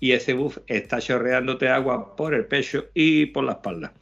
y ese buff está chorreándote agua por el pecho y por la espalda.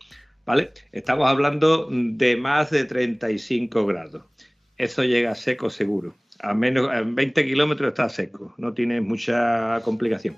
¿Vale? Estamos hablando de más de 35 grados. Eso llega seco seguro. A menos en 20 kilómetros está seco, no tiene mucha complicación.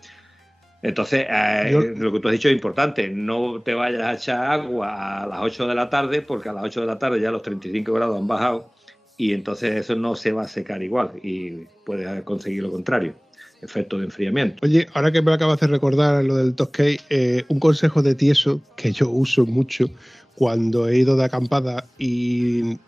Entonces, eh, Yo- lo que tú has dicho es importante, no te vayas a echar agua a las 8 de la tarde, porque a las 8 de la tarde ya los 35 grados han bajado y entonces eso no se va a secar igual y puedes conseguir lo contrario, efecto de enfriamiento. Oye, ahora que me acabas de recordar lo del Toscay, eh, un consejo de tieso que yo uso mucho cuando he ido de acampada y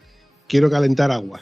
quiero calentar agua.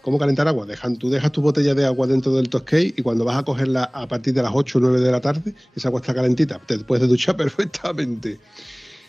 ¿Cómo calentar agua? Dejan, tú dejas tu botella de agua dentro del Toscay y cuando vas a cogerla a partir de las 8 o 9 de la tarde, esa agua está calentita, te puedes duchar perfectamente.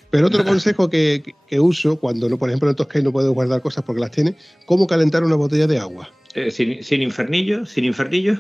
Pero otro consejo que, uso cuando, no, por ejemplo, en el Toscay no puedes guardar cosas porque las tienes, ¿cómo calentar una botella de agua? Eh, sin, sin infernillo, sin infernillo,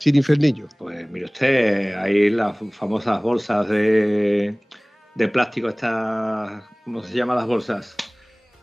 Sin infernillo. Pues mire usted, hay las famosas bolsas de, de plástico, estas, ¿cómo se llaman las bolsas?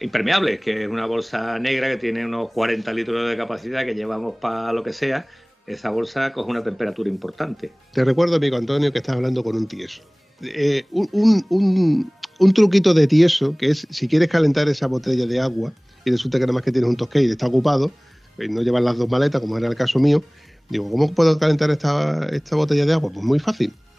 Impermeables, que es una bolsa negra que tiene unos 40 litros de capacidad que llevamos para lo que sea. Esa bolsa coge una temperatura importante. Te recuerdo, amigo Antonio, que estás hablando con un tieso. Eh, un, un- un- un truquito de tieso, que es si quieres calentar esa botella de agua y resulta que nada más que tienes un tosque y está ocupado, y no llevas las dos maletas, como era el caso mío, digo, ¿cómo puedo calentar esta, esta botella de agua? Pues muy fácil.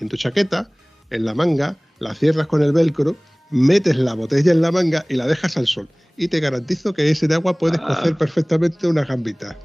En tu chaqueta, en la manga, la cierras con el velcro, metes la botella en la manga y la dejas al sol. Y te garantizo que ese de agua puedes Ah. cocer perfectamente una gambita.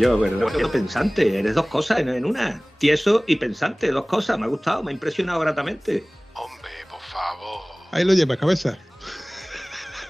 Yo, ¿verdad? Qué pensante, eres dos cosas en, en una. Tieso y pensante, dos cosas. Me ha gustado, me ha impresionado gratamente. Hombre, por favor. Ahí lo llevas, cabeza.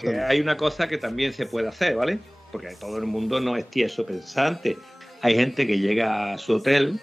Que hay una cosa que también se puede hacer, ¿vale? Porque todo el mundo no es tieso pensante. Hay gente que llega a su hotel,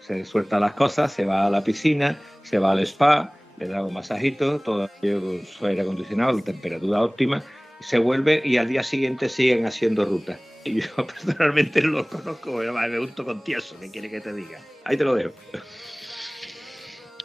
se suelta las cosas, se va a la piscina, se va al spa, le da un masajito, todo aquello con su aire acondicionado, la temperatura óptima, se vuelve y al día siguiente siguen haciendo ruta. Y yo personalmente no lo conozco, pero me gusto con tieso, ¿qué quiere que te diga? Ahí te lo dejo.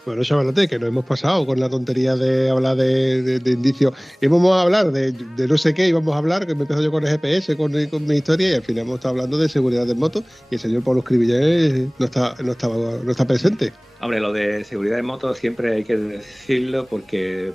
Bueno, chavalote, que nos hemos pasado con la tontería de hablar de, de- de indicios. Íbamos a hablar de, de no sé qué, íbamos a hablar, que me empezó yo con el GPS, con, con mi historia, y al final hemos estado hablando de seguridad de moto, y el señor Pablo Escribillé no está, no, estaba, no está presente. Hombre, lo de seguridad de moto siempre hay que decirlo porque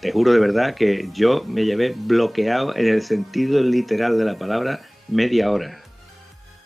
te juro de verdad que yo me llevé bloqueado en el sentido literal de la palabra media hora.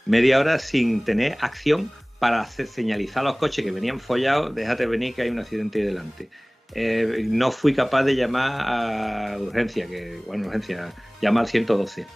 Media hora sin tener acción para hacer señalizar a los coches que venían follados, déjate venir que hay un accidente delante. Eh, no fui capaz de llamar a urgencia, que bueno, urgencia, llama al 112.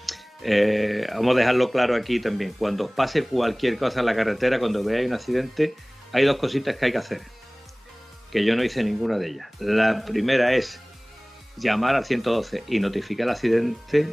Eh, vamos a dejarlo claro aquí también. Cuando pase cualquier cosa en la carretera, cuando veáis un accidente, hay dos cositas que hay que hacer, que yo no hice ninguna de ellas. La primera es llamar al 112 y notificar el accidente,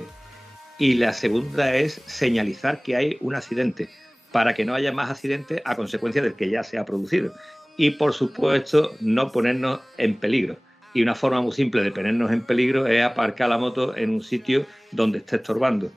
y la segunda es señalizar que hay un accidente, para que no haya más accidentes a consecuencia del que ya se ha producido. Y por supuesto, no ponernos en peligro. Y una forma muy simple de ponernos en peligro es aparcar la moto en un sitio donde esté estorbando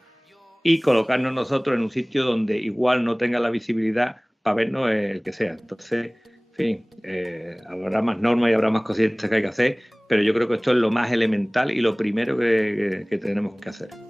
y colocarnos nosotros en un sitio donde igual no tenga la visibilidad para vernos el que sea. Entonces, fin, eh, habrá más normas y habrá más cositas que hay que hacer, pero yo creo que esto es lo más elemental y lo primero que tenemos que hacer.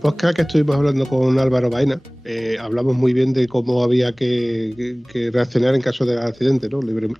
Podcast que estuvimos hablando con Álvaro Baena, eh, hablamos muy bien de cómo había que, reaccionar en caso de accidente.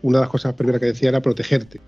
Una de las cosas primeras que decía era protegerte.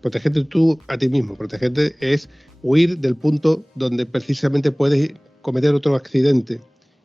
Protegerte tú a ti mismo. Protegerte es huir del punto donde precisamente puedes cometer otro accidente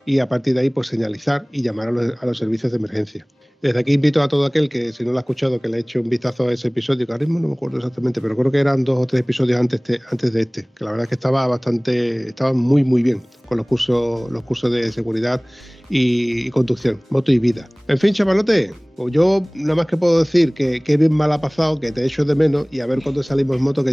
y a partir de ahí pues señalizar y llamar a los, a los servicios de emergencia. Desde aquí invito a todo aquel que, si no lo ha escuchado, que le eche un vistazo a ese episodio, que ahora mismo no me acuerdo exactamente, pero creo que eran dos o tres episodios antes, de- antes de este, que la verdad es que estaba bastante, estaba muy muy bien con los cursos, los cursos de seguridad y, y conducción, moto y vida. En fin, chavalote, pues yo nada más que puedo decir que, que bien mal ha pasado, que te echo de menos y a ver cuándo salimos en moto, que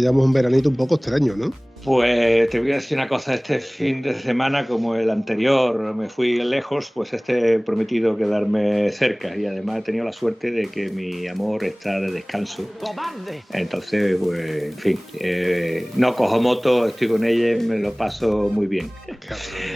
llevamos un veranito un poco extraño, ¿no? Pues te voy a decir una cosa, este fin de semana, como el anterior me fui lejos, pues este he prometido quedarme cerca y además he tenido la suerte de que mi amor está de descanso. ¡Cobarde! Entonces, pues, en fin, eh, no cojo moto, estoy con ella y me lo paso muy bien.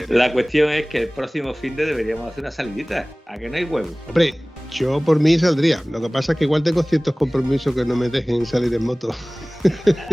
La cuestión es que el próximo fin de deberíamos hacer una salidita, a que no hay huevo. Hombre, yo por mí saldría. Lo que pasa es que igual tengo ciertos compromisos que no me dejen salir en moto.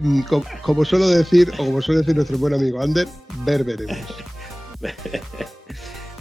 Mm, co- como suelo decir, o como suele decir nuestro buen amigo Ander, ver veremos.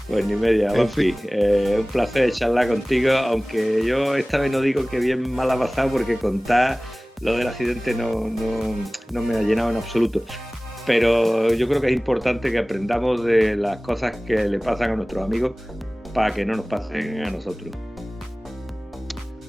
Pues ni media, En. Eh, un placer charlar contigo, aunque yo esta vez no digo que bien mal ha pasado porque contar lo del accidente no, no, no me ha llenado en absoluto. Pero yo creo que es importante que aprendamos de las cosas que le pasan a nuestros amigos para que no nos pasen a nosotros.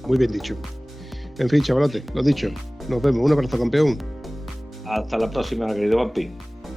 Muy bien dicho. En fin, chavalote, lo dicho. Nos vemos. Un abrazo, campeón. Hasta la próxima, querido Vampi.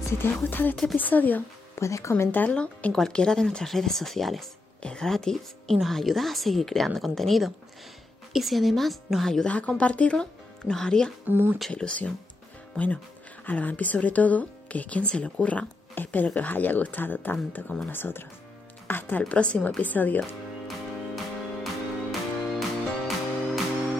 Si te ha gustado este episodio, puedes comentarlo en cualquiera de nuestras redes sociales. Es gratis y nos ayudas a seguir creando contenido. Y si además nos ayudas a compartirlo, nos haría mucha ilusión. Bueno, a la Vampi sobre todo, que es quien se le ocurra. Espero que os haya gustado tanto como nosotros. Hasta el próximo episodio.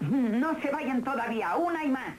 No se vayan todavía, una y más.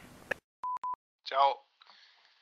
Chao.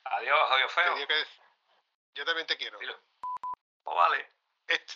Adiós, adiós feo. Tenía que Yo también te quiero. Pues vale. Este,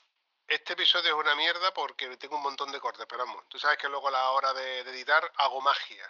este episodio es una mierda porque tengo un montón de cortes, pero vamos. Tú sabes que luego a la hora de, de editar hago magia.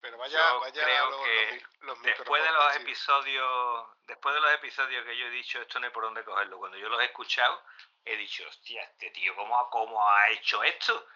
Pero vaya, Yo vaya creo los, que los mic- los después de los episodios después de los episodios que yo he dicho esto no hay por dónde cogerlo cuando yo los he escuchado he dicho hostia este tío cómo ha hecho esto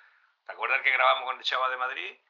¿te acuerdas que grabamos con el chaval de Madrid?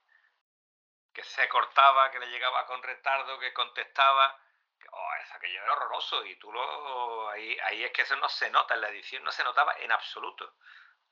que se cortaba que le llegaba con retardo que contestaba que, oh, eso aquello era horroroso y tú lo ahí, ahí es que eso no se nota en la edición no se notaba en absoluto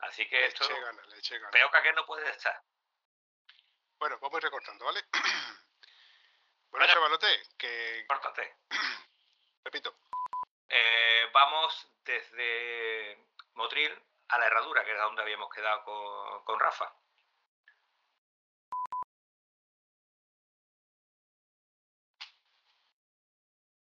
así que Le esto ganas, le ganas. peor que aquel no puede estar Bueno, vamos a ir recortando, ¿vale? bueno, Bueno. chavalote, que Córtate. repito, Eh, vamos desde Motril a la herradura, que era donde habíamos quedado con, con Rafa.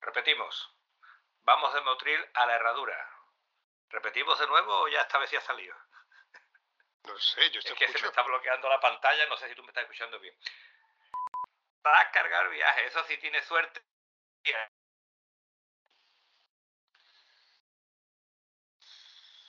Repetimos. Vamos de Motril a la herradura. ¿Repetimos de nuevo o ya esta vez ya ha salido? no sé, yo te Es que se me está bloqueando la pantalla, no sé si tú me estás escuchando bien. Para cargar viaje, eso sí tiene suerte.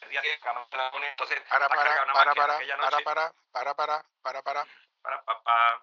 El día que entonces, Para, para, para, para, para, para, para, para, para, para. para, pa, pa.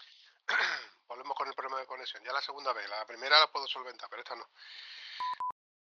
Volvemos con el problema de conexión. Ya la segunda vez. La primera la puedo solventar, pero esta no.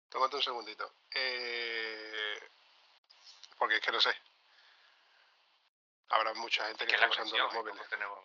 Tómate un segundito. Eh, porque es que no sé. Habrá mucha gente que está usando los móviles. Tenemos,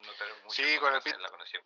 no tenemos muchas Sí, con el pit- la conexión.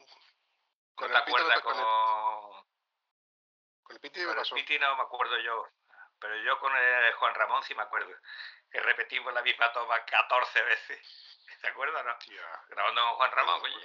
con ¿No el pito pa- con el- Con el Piti me Con el. Piti no me acuerdo yo, pero yo con el Juan Ramón sí me acuerdo. Que repetimos la misma toma 14 veces. ¿Te acuerdas, no? Grabando con Juan Ramón, coño.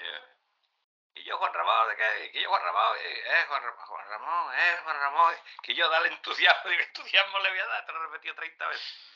Y yo, Juan Ramón, ¿de qué? Que yo, Juan Ramón, eh, eh, Juan, Juan Ramón, eh, Juan Ramón. Que yo, dale entusiasmo, digo, entusiasmo le voy a dar, te lo he repetido 30 veces.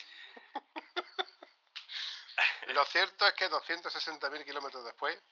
Lo cierto es que 260.000 kilómetros después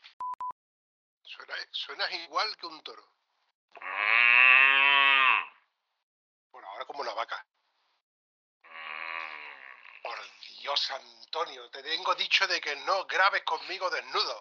suena, suenas igual que un toro. Mm, Bueno, ahora como una vaca. Por Dios, Antonio, te tengo dicho de que no grabes conmigo desnudo.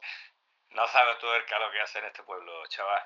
No sabes tú el calor que hace en este pueblo, chaval.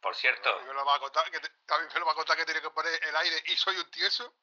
Por A cierto, mí me lo va a contar que, te- a mí me lo va a contar que tiene que poner el aire y soy un tieso.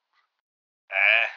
Eh,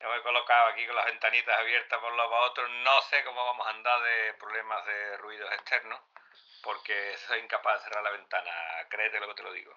yo me he colocado aquí con las ventanitas abiertas por los para otros. No sé cómo vamos a andar de problemas de ruidos externos, porque soy incapaz de cerrar la ventana. Créete lo que te lo digo.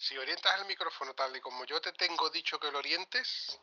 Si orientas el micrófono tal y como yo te tengo dicho que lo orientes,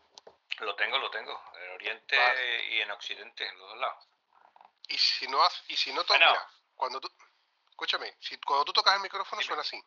Lo tengo, lo tengo. En Oriente Vale. y en Occidente, en los dos lados. y si no y si no to- Bueno. mira, cuando tú escúchame, si cuando tú tocas el micrófono Dime. suena así.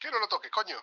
Que no lo toques, coño.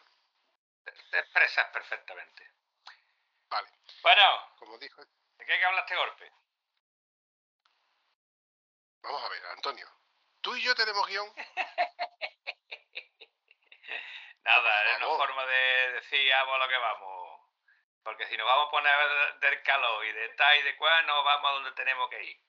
Te, te expresas perfectamente. Vale, Bueno, como dijo, ¿de qué hay que hablar este golpe? vamos a ver, Antonio. Tú y yo tenemos guion. Nada, es una forma de decir vamos lo que vamos. Porque si nos vamos a poner del calor y de tal y de cual, no vamos a donde tenemos que ir.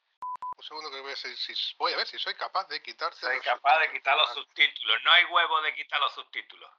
Un segundo que voy a ver si, si- voy a ver si soy capaz de quitarte. Soy los capaz de quitar los subtítulos. No hay huevo de quitar los subtítulos.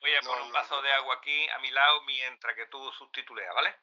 Voy a No, poner un no, vaso no. de agua aquí a mi lado mientras que tú subtituleas, ¿vale?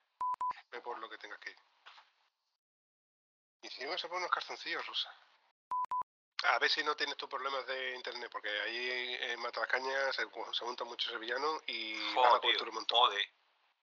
Ve por lo que tengas que ir. Y encima se ponen unos calzoncillos, Rosa. A ver si no tienes tus problemas de internet, porque ahí en Matrascaña se, se montan muchos sevillanos y van a Joder, un montón. joder.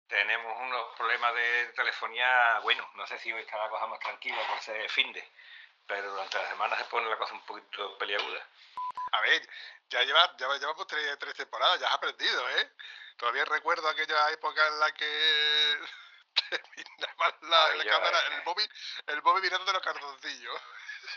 Tenemos unos problemas de telefonía, bueno, no sé si hoy está la cosa más tranquila por ser fin de, pero durante la semana se pone la cosa un poquito peliaguda. A ver, ya, lleva, ya llevamos tres, tres temporadas, ya has aprendido, ¿eh? Todavía recuerdo aquella época en la que terminaba la, Ay, la yo, cámara, eh. el móvil, el móvil mirando los calzoncillos.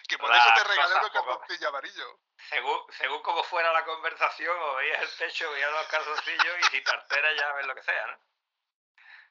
Que por eso te regalé como- calzoncillos amarillos. Según, según como fuera la conversación, o veías el techo, veías los calzoncillos y si te altera ya ves lo que sea, ¿no?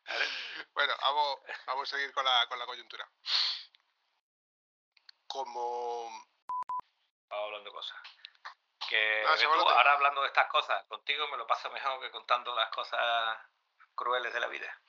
¿Vale? Bueno, vamos, vamos a seguir con la, con la coyuntura. Como Vamos hablando cosas. Que Ah, tú, ahora hablando de estas cosas, contigo me lo paso mejor que contando las cosas crueles de la vida.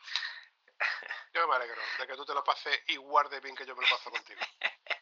yo me alegro de que tú te lo pases igual de bien que yo me lo paso contigo.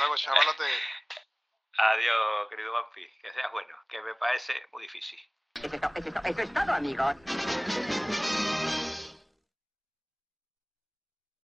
Luego, chavalote. Adiós, querido Vampi. Que seas bueno, que me parece muy difícil. Eso es, to- eso es to- eso es todo, amigos.